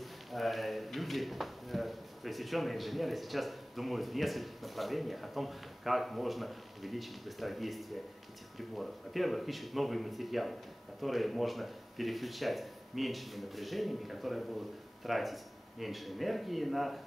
люди, э, то есть ученые инженеры сейчас думают в нескольких направлениях о том, как можно увеличить быстродействие этих приборов. Во-первых, ищут новые материалы, которые можно переключать меньшими напряжениями, которые будут тратить меньше энергии на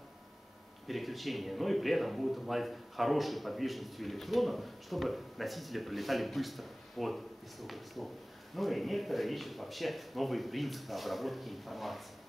переключение, но и при этом будут обладать хорошей подвижностью электронов, чтобы носители пролетали быстро от истоков к истоку. Ну и некоторые ищут вообще новые принципы обработки информации.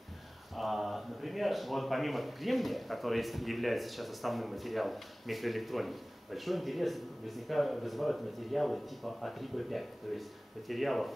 А, например, вот помимо кремния, который является сейчас основным материалом микроэлектроники, большой интерес вызывают материалы типа А3Б5, то есть материалов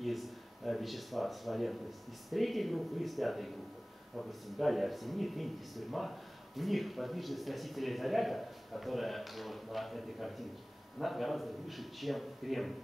из э, вещества с валентностью из третьей группы и из пятой группы. Допустим, галлий, арсенит, инки, сурьма. У них подвижность носителя заряда, которая вот на этой картинке, она гораздо выше, чем в кремнии.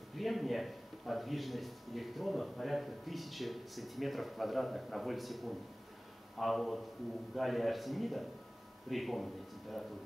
У кремния подвижность электронов порядка тысячи сантиметров квадратных на воль секунду. А вот у галлия арсенида при комнатной температуре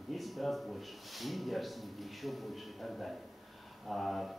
в 10 раз больше, у индия арсенида еще больше и так далее. А,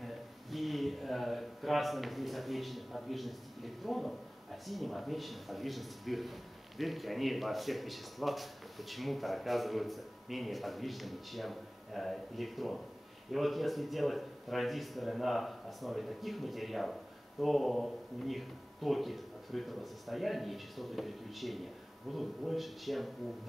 э, и э, красным здесь отмечены подвижности электронов, а синим отмечены подвижности дырки. Дырки, они во всех веществах почему-то оказываются менее подвижными, чем э, электроны. И вот если делать транзисторы на основе таких материалов, то у них токи открытого состояния и частоты переключения будут больше, чем у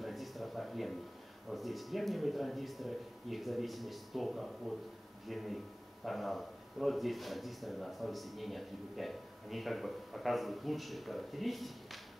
транзисторов на кремний. Вот здесь кремниевые транзисторы, их зависимость тока от длины канала. И вот здесь транзисторы на основе соединения 3 Они как бы показывают лучшие характеристики,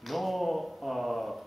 но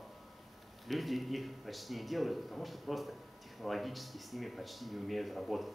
э, люди их почти не делают, потому что просто технологически с ними почти не умеют работать.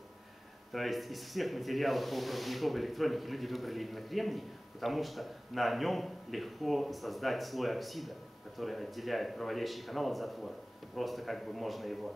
То есть из всех материалов полупроводниковой электроники люди выбрали именно кремний, потому что на нем легко создать слой оксида, который отделяет проводящий канал от затвора. Просто как бы можно его,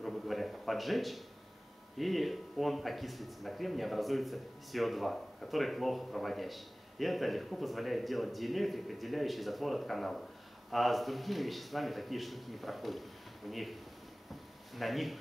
грубо говоря, поджечь, и он окислится на кремний, образуется СО2, который плохо проводящий. И это легко позволяет делать диэлектрик, отделяющий затвор от канала. А с другими веществами такие штуки не проходят. У них, на них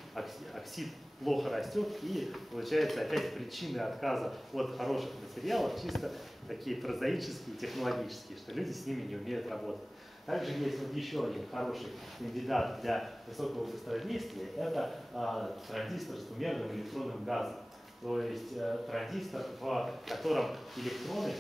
оксид плохо растет, и получается опять причины отказа от хороших материалов чисто такие прозаические, технологические, что люди с ними не умеют работать. Также есть вот еще один хороший кандидат для высокого быстродействия, это э, транзистор с двумерным электронным газом. То есть э, транзистор, в котором электроны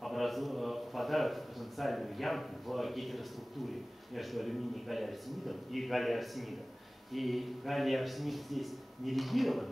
образу, попадают в потенциальную ямку в гетероструктуре между алюминий галлий-арсенидом и галлий-арсенидом. И галлий-арсенид здесь не легирован,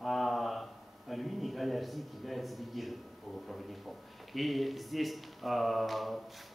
а алюминий галлий-арсенид является легированным полупроводником. И здесь э,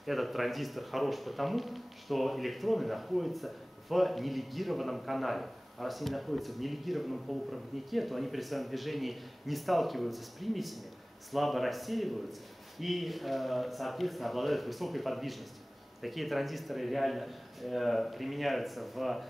этот транзистор хорош потому, что электроны находятся в нелегированном канале. А если они находятся в нелегированном полупроводнике, то они при своем движении не сталкиваются с примесями, слабо рассеиваются и, э, соответственно, обладают высокой подвижностью. Такие транзисторы реально э, применяются в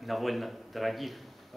довольно дорогих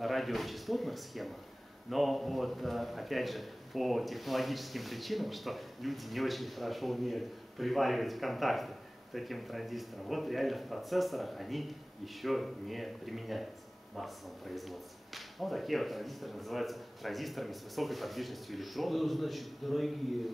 радиочастотных схемах, но вот, э, опять же, по технологическим причинам, что люди не очень хорошо умеют приваривать контакты к таким транзисторам, вот реально в процессорах они еще не применяются в массовом производстве. Вот такие вот транзисторы называются транзисторами с высокой подвижностью электронов. Что значит дорогие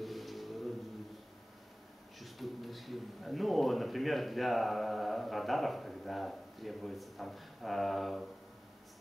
радиочастотные схемы? Ну, например, для радаров, когда требуется там э,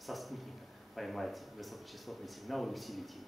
со спутника поймать высокочастотный сигнал и усилить его.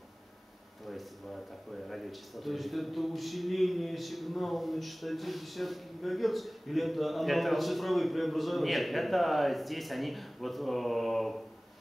То есть в такое радиочастотное. То есть это усиление сигнала на частоте десятки гигагерц или это аналогово-цифровые преобразования? Нет, это здесь они вот э,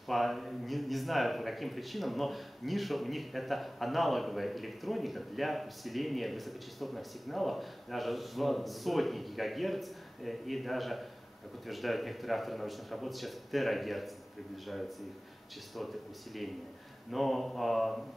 по, не, не знаю по каким причинам, но ниша у них это аналоговая электроника для усиления высокочастотных сигналов даже в сотни гигагерц э, и даже, как утверждают некоторые авторы научных работ, сейчас терагерц приближаются их частоты усиления. Но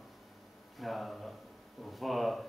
э, э, в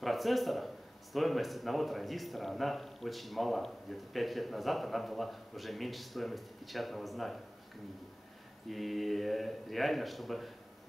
процессорах стоимость одного транзистора, она очень мала. Где-то 5 лет назад она была уже меньше стоимости печатного знака в книге. И реально, чтобы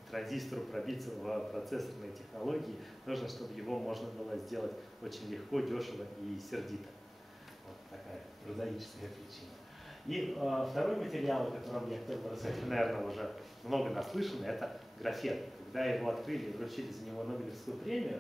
транзистору пробиться в процессорные технологии, нужно, чтобы его можно было сделать очень легко, дешево и сердито. Вот такая прозаическая причина. И э, второй материал, о котором я хотел бы рассказать, наверное, уже много наслышаны, это графен. Когда его открыли и вручили за него Нобелевскую премию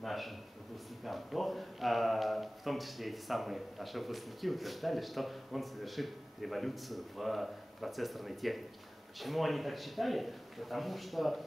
нашим выпускникам, то э, в том числе эти самые наши выпускники утверждали, что он совершит революцию в процессорной технике. Почему они так считали? Потому что,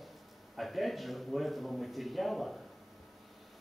опять же, у этого материала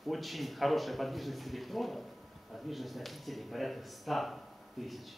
очень хорошая подвижность электронов, подвижность носителей порядка 100 тысяч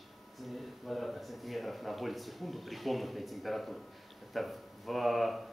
квадратных сантиметров на вольт в секунду при комнатной температуре. Это в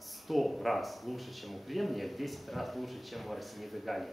100 раз лучше, чем у кремния, в 10 раз лучше, чем у арсенида галлия.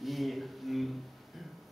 И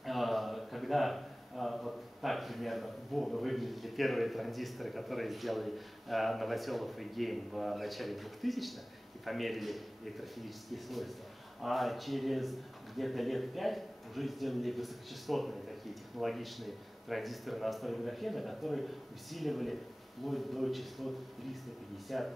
э, когда э, вот так примерно Бога выглядели первые транзисторы, которые сделали э, Новоселов и Гейм в начале 2000-х и померили электрофизические свойства. А через где-то лет пять уже сделали высокочастотные такие технологичные транзисторы на основе графена, которые усиливали вплоть до частот 350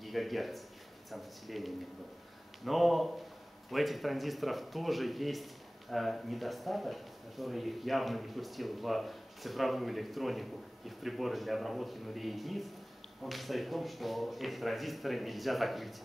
ГГц. Коэффициент усиления у них был. Но у этих транзисторов тоже есть э, недостаток, который их явно не пустил в цифровую электронику и в приборы для обработки нулей и единиц. Он состоит в том, что эти транзисторы нельзя закрыть.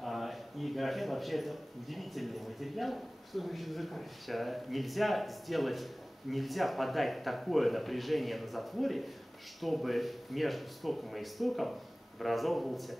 А, и графен вообще это удивительный материал. Что значит закрыть? Э, Нельзя сделать, нельзя подать такое напряжение на затворе, чтобы между стоком и истоком образовывался,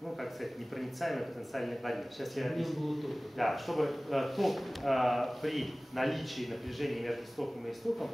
ну, как сказать, непроницаемый потенциальный барьер. Сейчас я объясню. Да, чтобы э, ток э, при наличии напряжения между стоком и истоком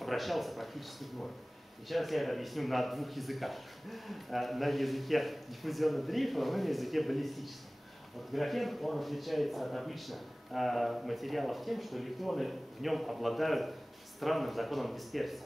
обращался практически в ноль. И сейчас я это объясню на двух языках. Э, на языке диффузионно-дрейфовом и на языке баллистическом. Вот графен, он отличается от обычных э, материалов тем, что электроны в нем обладают странным законом дисперсии.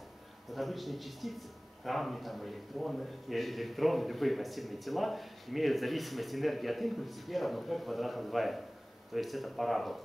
Вот обычные частицы, камни, там, электроны, э, электроны, любые массивные тела имеют зависимость энергии от импульса P равно P квадрат на 2m. То есть это парабола.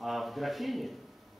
А в графене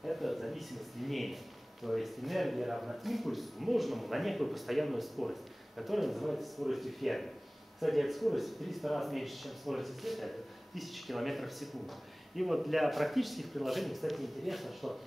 это зависимость линейная. То есть энергия равна импульсу, умноженному на некую постоянную скорость, которая называется скоростью Ферми. Кстати, эта скорость в 300 раз меньше, чем скорость света, это 1000 км в секунду. И вот для практических приложений, кстати, интересно, что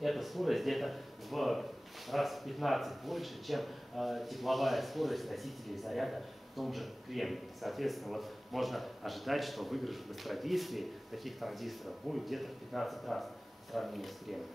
эта скорость где-то в раз в 15 больше, чем э, тепловая скорость носителей заряда в том же кремнии. Соответственно, вот можно ожидать, что выигрыш в быстродействии таких транзисторов будет где-то в 15 раз по сравнению с кремнием.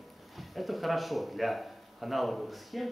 Это хорошо для аналоговых схем,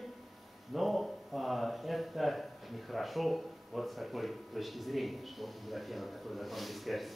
но а, это нехорошо вот с какой точки зрения, что у графена такой закон дисперсии.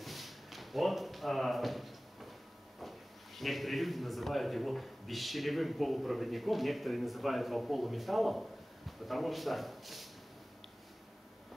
Он, а, некоторые люди называют его бесщелевым полупроводником, некоторые называют его полуметаллом, потому что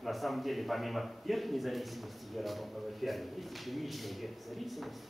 на самом деле помимо верхней зависимости равно ферме, есть еще нижняя ветвь зависимости.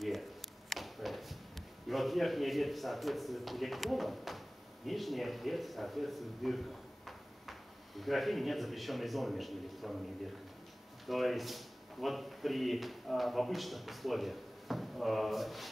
E. И вот верхняя ветвь соответствует электронам, нижняя ветвь соответствует дыркам. В графене нет запрещенной зоны между электронами и дырками. То есть вот при, а, в обычных условиях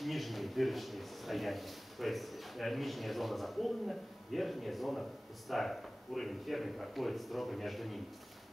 нижние дырочные состояния, то есть э, нижняя зона заполнена, верхняя зона пустая. Уровень фермы проходит строго между ними.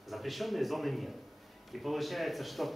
Запрещенной зоны нет. И получается, что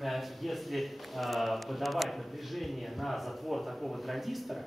э, если э, подавать напряжение на затвор такого транзистора,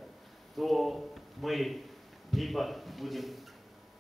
то мы либо будем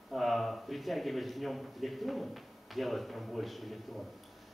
э, притягивать в нем электроны, делать в нем больше электронов,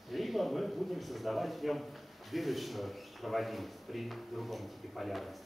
либо мы будем создавать в нем дырочную проводимость при другом типе полярности.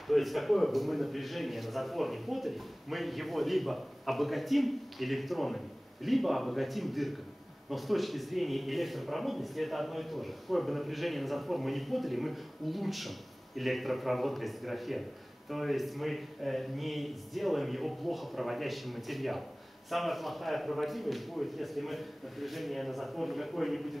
То есть какое бы мы напряжение на затвор не подали, мы его либо обогатим электронами, либо обогатим дырками. Но с точки зрения электропроводности это одно и то же. Какое бы напряжение на затвор мы не подали, мы улучшим электропроводность графена. То есть мы э, не сделаем его плохо проводящим материалом. Самая плохая проводимость будет, если мы напряжение на затвор никакое не будем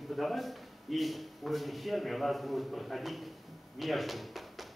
подавать, и уровень ферми у нас будет проходить между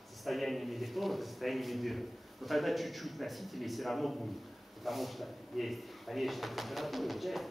состояниями электронов и состояниями дырок. Но тогда чуть-чуть носителей все равно будет, потому что есть конечная температура, и часть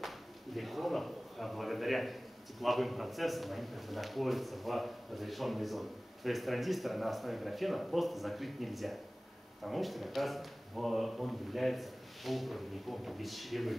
электронов а, благодаря тепловым процессам они как бы находятся в разрешенной зоне. То есть транзисторы на основе графена просто закрыть нельзя, потому что как раз он является полупроводником бесщелевым.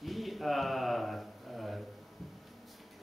И а, а,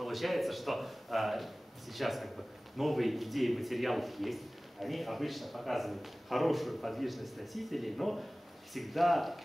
получается, что а, сейчас как бы новые идеи материалов есть, они обычно показывают хорошую подвижность носителей, но всегда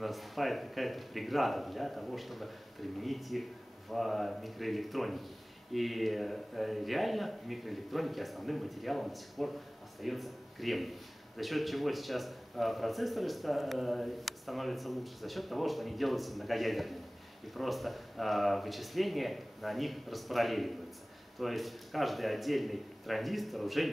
наступает какая-то преграда для того, чтобы применить их в микроэлектронике. И э, реально в микроэлектронике основным материалом до сих пор остается кремний. За счет чего сейчас э, процессоры ста- э, становятся лучше? За счет того, что они делаются многоядерными. И просто э, вычисления на них распараллеливаются. То есть каждый отдельный транзистор уже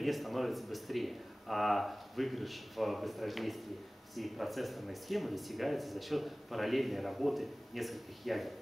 не становится быстрее, а выигрыш в быстродействии всей процессорной схемы достигается за счет параллельной работы нескольких ядер.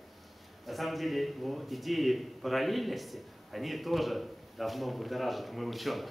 На самом деле, ну, идеи параллельности, они тоже давно будоражат мы ученых.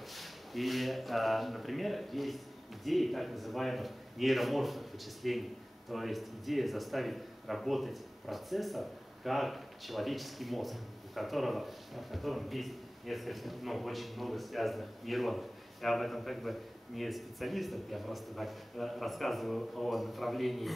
И, э, например, есть идеи так называемых нейроморфных вычислений, то есть идея заставить работать процессор как человеческий мозг, у которого, в котором есть несколько, ну, очень много связанных нейронов. И Я об этом как бы не специалист, я просто так э, рассказываю о направлении,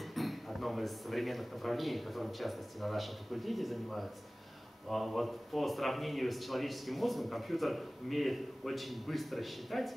одном из современных направлений, которым в частности на нашем факультете занимаются. А вот по сравнению с человеческим мозгом компьютер умеет очень быстро считать,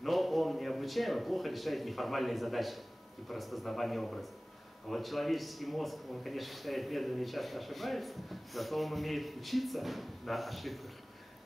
но он необучаемо плохо решает неформальные задачи, типа распознавания образа. А вот человеческий мозг, он, конечно, считает медленно и часто ошибается, зато он умеет учиться на ошибках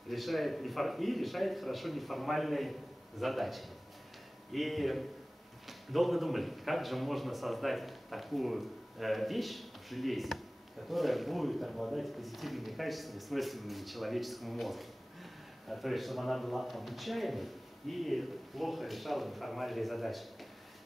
решает и решает хорошо неформальные задачи. И долго думали, как же можно создать такую э, вещь в железе, которая будет обладать позитивными качествами, свойственными человеческому мозгу. А, то есть, чтобы она была обучаемой и плохо решала неформальные задачи.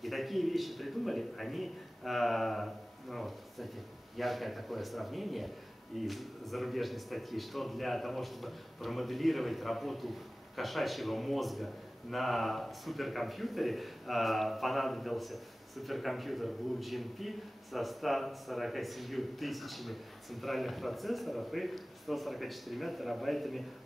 И такие вещи придумали, они, э, ну, кстати, яркое такое сравнение из зарубежной статьи, что для того, чтобы промоделировать работу кошачьего мозга на суперкомпьютере, э, понадобился суперкомпьютер Blue GNP со 147 тысячами центральных процессоров и 144 терабайтами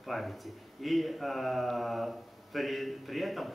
памяти. И э, при, при этом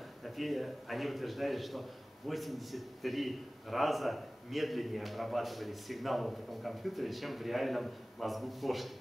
они утверждали, что 83 раза медленнее обрабатывались сигналы в таком компьютере, чем в реальном мозгу кошки.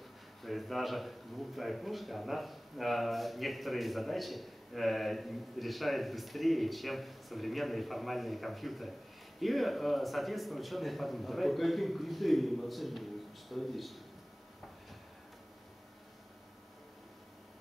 То есть даже двухтая кошка, она э, некоторые задачи э, решает быстрее, чем современные формальные компьютеры. И, э, соответственно, ученые подумали, а давай... по каким критериям оценивают быстродействие?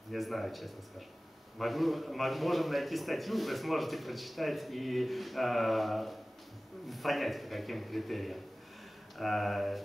Не знаю, честно скажу. Могу, можем найти статью, вы сможете прочитать и э, понять, по каким критериям. Э,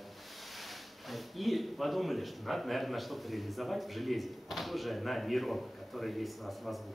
и подумали, что надо, наверное, что-то реализовать в железе, похожее на нейрон, который есть у нас в мозгу.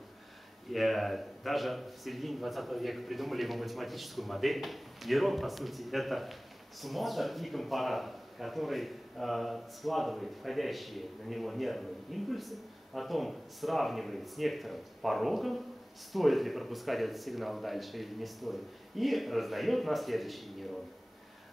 И, э, даже в середине 20 века придумали ему математическую модель. Нейрон, по сути, это сумматор и компаратор, который э, складывает входящие на него нервные импульсы, потом сравнивает с некоторым порогом, стоит ли пропускать этот сигнал дальше или не стоит, и раздает на следующий нейрон.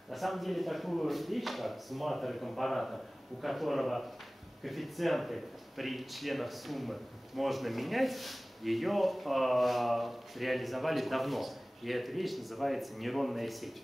На самом деле такую вещь, как сумматор и компаратор, у которого коэффициенты при членах суммы можно менять, ее э, реализовали давно. И эта вещь называется нейронная сеть.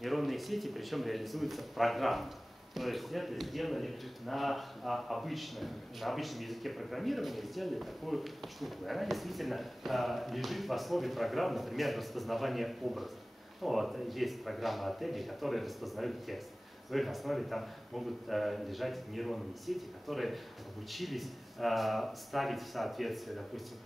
Нейронные сети, причем реализуются программно. То есть это сделали на, а, обычном, на обычном языке программирования, сделали такую штуку. И она действительно а, лежит в основе программ, например, распознавания образов. Ну, вот, есть программы Atemi, которые распознают текст. В их основе там могут э, лежать нейронные сети, которые обучились э, ставить в соответствие, допустим,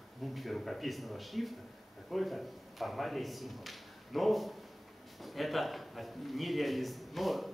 букве рукописного шрифта какой-то формальный символ. Но это не реализ... Но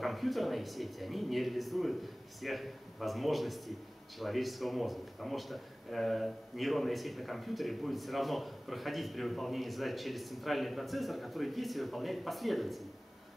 компьютерные сети, они не реализуют всех возможностей человеческого мозга, потому что э, нейронная сеть на компьютере будет все равно проходить при выполнении задач через центральный процессор, который действия выполняет последовательно.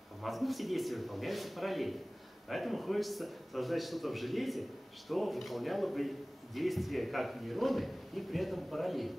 А в мозгу все действия выполняются параллельно. Поэтому хочется создать что-то в железе, что выполняло бы действия как нейроны и при этом параллельно.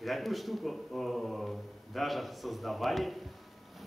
И такую штуку э, даже создавали э,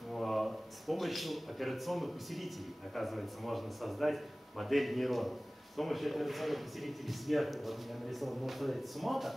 с помощью операционных усилителей. Оказывается, можно создать модель нейронов. С помощью операционных усилителей сверху, вот у меня нарисован, можно создать сумматор,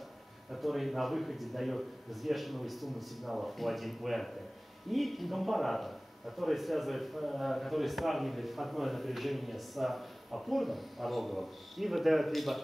который на выходе дает взвешенную сумму сигналов U1, UNT, и компаратор, который, связывает, э, который сравнивает входное напряжение с опорным пороговым и выдает либо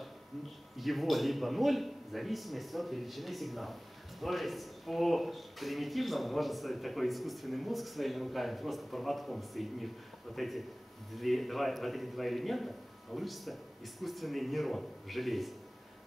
его, либо ноль, в зависимости от величины сигнала. То есть по примитивному можно создать такой искусственный мозг своими руками, просто проводком соединив вот эти, две, два, вот эти два элемента, получится искусственный нейрон в железе.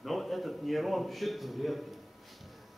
Но этот нейрон... Вообще-то вряд ли.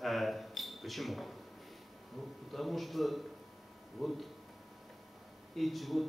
Э, почему? Ну, потому что вот эти вот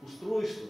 устройства,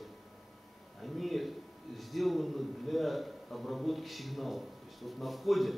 они сделаны для обработки сигналов. То есть вот на входе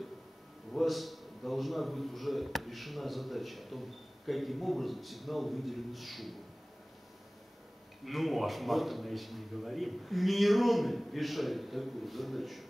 у вас должна быть уже решена задача о том, каким образом сигнал выделен из шума. Ну, аж вот, мы еще не говорим. Нейроны решают такую задачу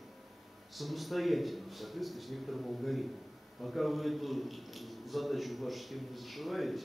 самостоятельно, в соответствии с некоторым алгоритмом. Пока вы эту задачу в вашу схему не зашиваете,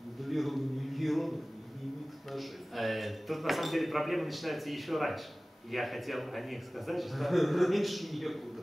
моделирование нейронов не имеет отношения. Э, тут на самом деле проблемы начинаются еще раньше. Я хотел о них сказать, что... Раньше некуда.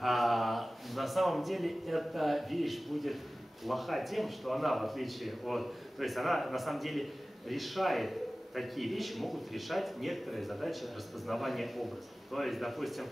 А, на самом деле эта вещь будет плоха тем, что она, в отличие от... То есть она на самом деле решает такие вещи, могут решать некоторые задачи распознавания образа. То есть, допустим,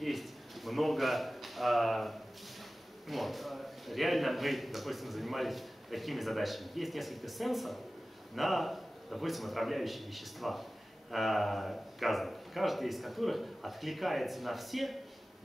есть много... А, ну, реально мы, допустим, занимались такими задачами. Есть несколько сенсоров на, допустим, отравляющие вещества э, газовые, каждый из которых откликается на все,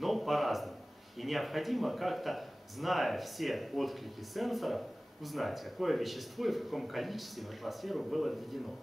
но по-разному. И необходимо как-то, зная все отклики сенсоров, узнать, какое вещество и в каком количестве в атмосферу было введено.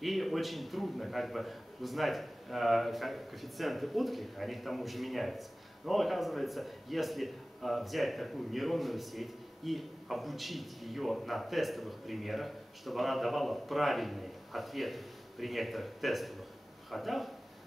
И очень трудно как бы узнать э, коэффициенты отклика, они к тому же меняются. Но оказывается, если э, взять такую нейронную сеть и обучить ее на тестовых примерах, чтобы она давала правильные ответы при некоторых тестовых ходах,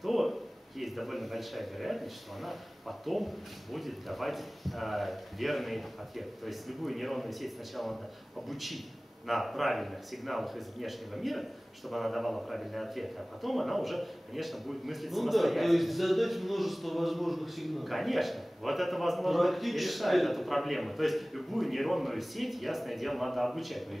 то есть довольно большая вероятность, что она потом будет давать э, верный ответ. То есть любую нейронную сеть сначала надо обучить на правильных сигналах из внешнего мира, чтобы она давала правильный ответ, а потом она уже, конечно, будет мыслить ну самостоятельно. да, то есть задать множество возможных сигналов. Конечно, вот это возможно и решает эту проблему. То есть любую нейронную сеть, ясное дело, надо обучать. Но и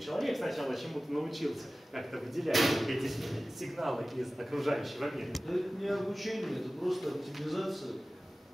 человек сначала чему-то научился, как-то выделять эти сигналы из окружающего мира. Это не обучение, это просто оптимизация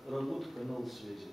работы канала связи.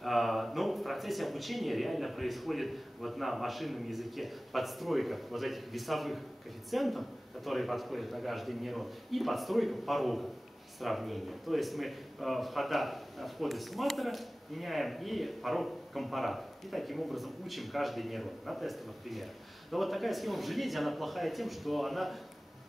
А, ну, в процессе обучения реально происходит вот на машинном языке подстройка вот этих весовых коэффициентов, которые подходят на каждый нейрон, и подстройка порога сравнения. То есть мы э, входа, входы сумматора меняем и порог компаратора. И таким образом учим каждый нейрон на тестовых примерах. Но вот такая схема в железе, она плохая тем, что она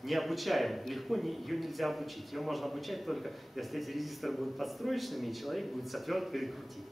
не обучаем, легко не, ее нельзя обучить. Ее можно обучать только, если эти резисторы будут подстроечными, и человек будет с отверткой крутить.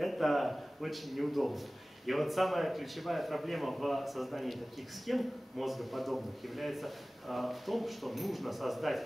Это очень неудобно. И вот самая ключевая проблема в создании таких схем мозгоподобных является э, в том, что нужно создать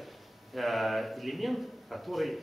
э, элемент, который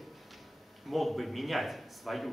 мог бы менять свою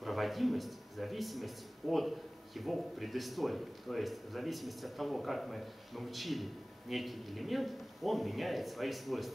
проводимость в зависимости от его предыстории. То есть в зависимости от того, как мы научили некий элемент, он меняет свои свойства.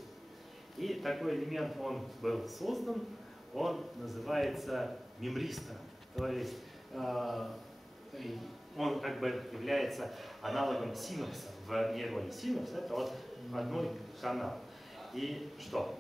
И такой элемент, он был создан, он называется мемристором. То есть э, он как бы является аналогом синапса в нейроне. Синапс это вот одной канал. И что?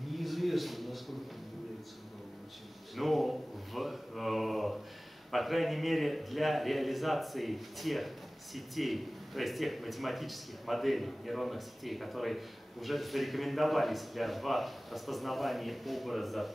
Неизвестно, насколько он является аналогом синапса. Ну, в, э, по крайней мере, для реализации тех сетей, то есть тех математических моделей нейронных сетей, которые уже зарекомендовались для в распознавании образа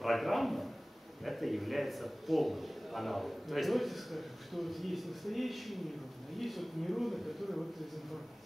программы, это является полным аналогом. То есть, Давайте скажем, что есть настоящие нейроны, а есть вот нейроны, которые вот из информатики.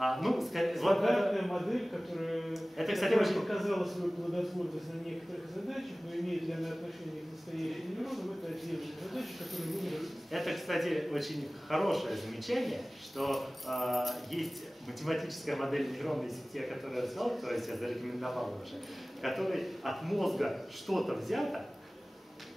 А, ну, Стандартная вот, модель, которая, это, кстати, которая очень... показала свою плодотворность на некоторых задачах, но имеет ли она отношение к настоящим нейронам, это отдельная задача, которую мы Это, кстати, очень хорошее замечание, что э, есть математическая модель нейронной сети, которую я рассказал, которую я зарекомендовал уже, которой от мозга что-то взято,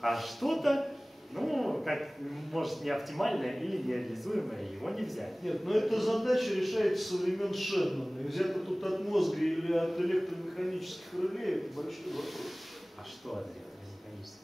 а что-то, ну, как, может, не оптимальное или нереализуемое, его не взять. Нет, но эта задача решается со времен Шеннона. И взято тут от мозга или от электромеханических релей, это большой вопрос. А что от электромеханических?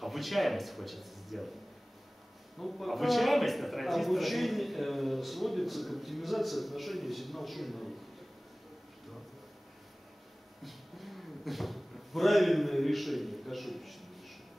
Обучаемость хочется сделать. Ну, пока Обучаемость на транзисторах. Обучение э, сводится к оптимизации отношения сигнал-шум на правильное решение к ошибочному решению.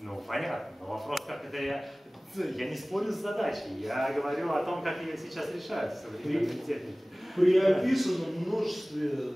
Ну, понятно. Но вопрос, как это я... Я не спорю с задачей. Я говорю о том, как ее сейчас решают в современной технике. При описанном множестве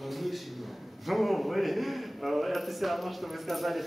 сигналов. Ну, вы, э, это все равно, что вы сказали,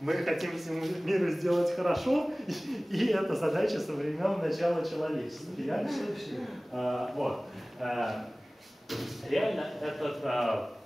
мы хотим всему миру сделать хорошо, и, это задача со времен начала человечества. Я, а, вот. А, реально этот а,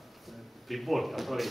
прибор, который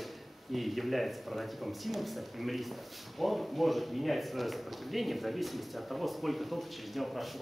и является прототипом синапса, мемриста, он может менять свое сопротивление в зависимости от того, сколько тока через него прошло.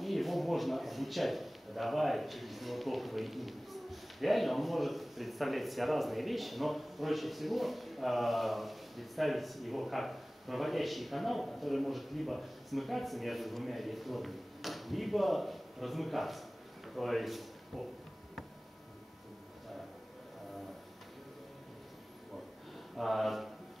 И его можно обучать, давая через него токовые импульсы. Реально он может представлять себе разные вещи, но проще всего э, представить его как проводящий канал, который может либо смыкаться между двумя электродами, либо размыкаться. То есть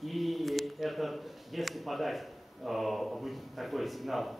и это, если подать э, такой сигнал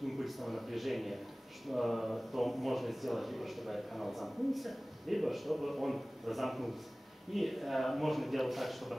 импульсного напряжения, э, то можно сделать либо, чтобы этот канал замкнулся, либо чтобы он разомкнулся. И э, можно делать так, чтобы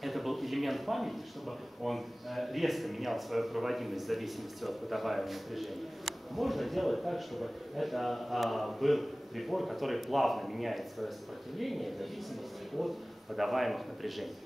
это был элемент памяти, чтобы он резко менял свою проводимость в зависимости от выдаваемого напряжения. Можно делать так, чтобы это э, был прибор, который плавно меняет свое сопротивление в зависимости от подаваемых напряжений.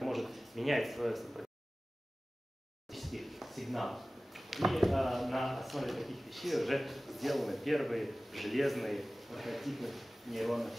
Может менять сопротивление сигнал. И э, на основе таких вещей уже сделаны первые железные прототипы нейронных.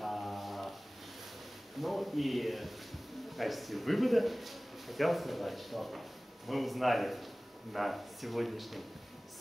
А, ну и в качестве вывода хотел сказать, что мы узнали на сегодняшнем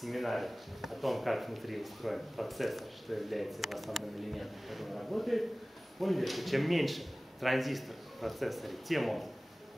семинаре о том, как внутри устроен процессор, что является его основным элементом, который работает. Поняли, что чем меньше транзистор в процессоре, тем он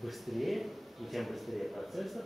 быстрее, и тем быстрее процессор.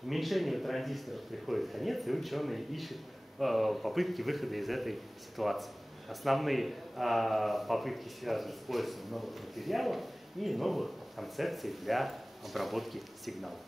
Уменьшению транзисторов приходит конец, и ученые ищут э, попытки выхода из этой ситуации. Основные э, попытки связаны с поиском новых материалов и новых концепций для обработки сигналов.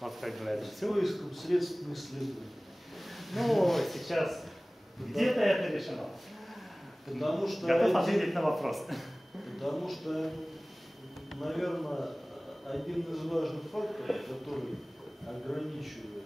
Вот как бы на этом все. Поиском средств исследования. Ну, сейчас где-то это решено. Потому что Готов один, ответить на вопрос. потому что, наверное, один из важных факторов, который ограничивает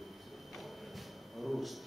рост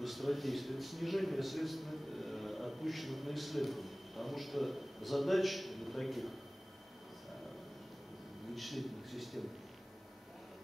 быстродействия, это снижение средств, э, отпущенных на исследование. Потому что задач для таких э, вычислительных систем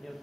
нет.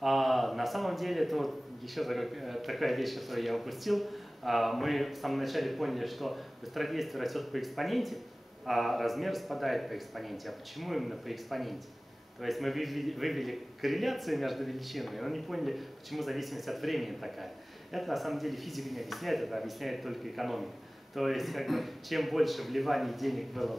А, на самом деле, это вот еще э, такая вещь, которую я упустил. А, мы в самом начале поняли, что быстродействие растет по экспоненте, а размер спадает по экспоненте. А почему именно по экспоненте? То есть мы вывели, корреляцию между величинами, но не поняли, почему зависимость от времени такая. Это на самом деле физика не объясняет, это объясняет только экономика. То есть как бы, чем больше вливаний денег было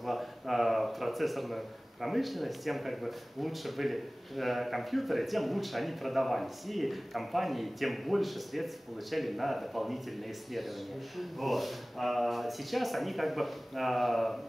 в э, процессорную промышленность, тем как бы лучше были э, компьютеры, тем лучше они продавались. И компании тем больше средств получали на дополнительные исследования. Вот. А сейчас они как бы а,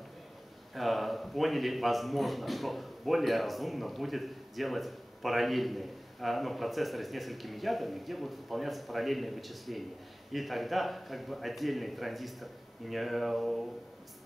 а, поняли, возможно, что более разумно будет делать параллельные а, ну, процессоры с несколькими ядрами, где будут выполняться параллельные вычисления. И тогда как бы отдельный транзистор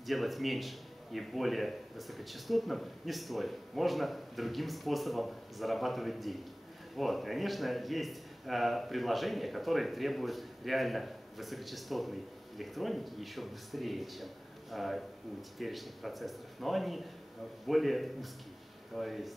делать меньше и более высокочастотным не стоит. Можно другим способом зарабатывать деньги. Вот, конечно, есть э, приложения, которые требуют реально высокочастотной электроники еще быстрее, чем э, у теперешних процессоров, но они э, более узкие, то есть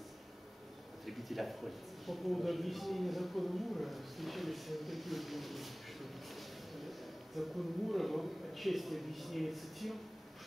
потребитель обходится. По поводу объяснения закона Мура встречались такие вопросы, что закон Мура отчасти объясняется тем,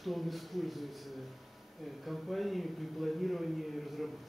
что он используется э, компаниями при планировании разработок.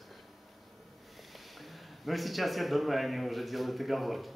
Но сейчас, я думаю, они уже делают оговорки.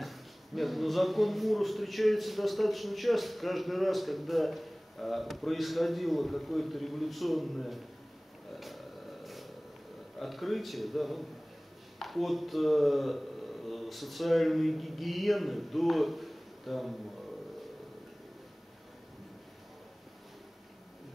Нет, но закон Мура встречается достаточно часто. Каждый раз, когда э, происходило какое-то революционное э, открытие, да, ну, от э, социальной гигиены до там,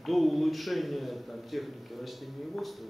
до улучшения там, техники растениеводства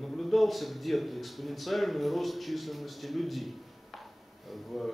наблюдался где-то экспоненциальный рост численности людей в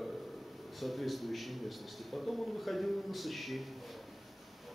соответствующей местности. Потом он выходил на насыщение.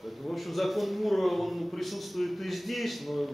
Поэтому, в общем, закон Мура, он присутствует и здесь, но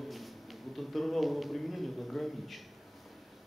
вот интервал его применения ограничен.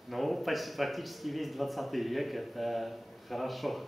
Ну, почти практически весь 20 век это хорошо.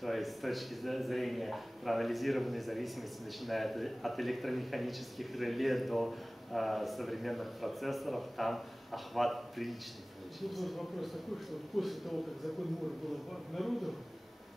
То есть с точки зрения проанализированной зависимости, начиная от электромеханических реле до э, современных процессоров, там охват приличный. Тут вот вопрос такой, что после того, как закон Мура был обнародован,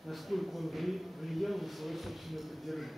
насколько он влиял на свое собственное поддержание.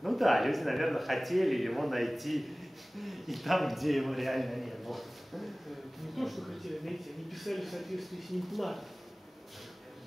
Ну да, люди, наверное, хотели его найти и там, где его реально не было. Не то, что хотели найти, они писали в соответствии с ним план.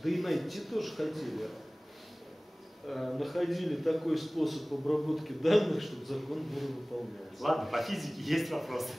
Да и найти тоже хотели. А, находили такой способ обработки данных, чтобы закон был выполнялся. Ладно, по физике есть вопросы.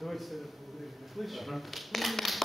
Давайте тогда поговорим. Слышишь?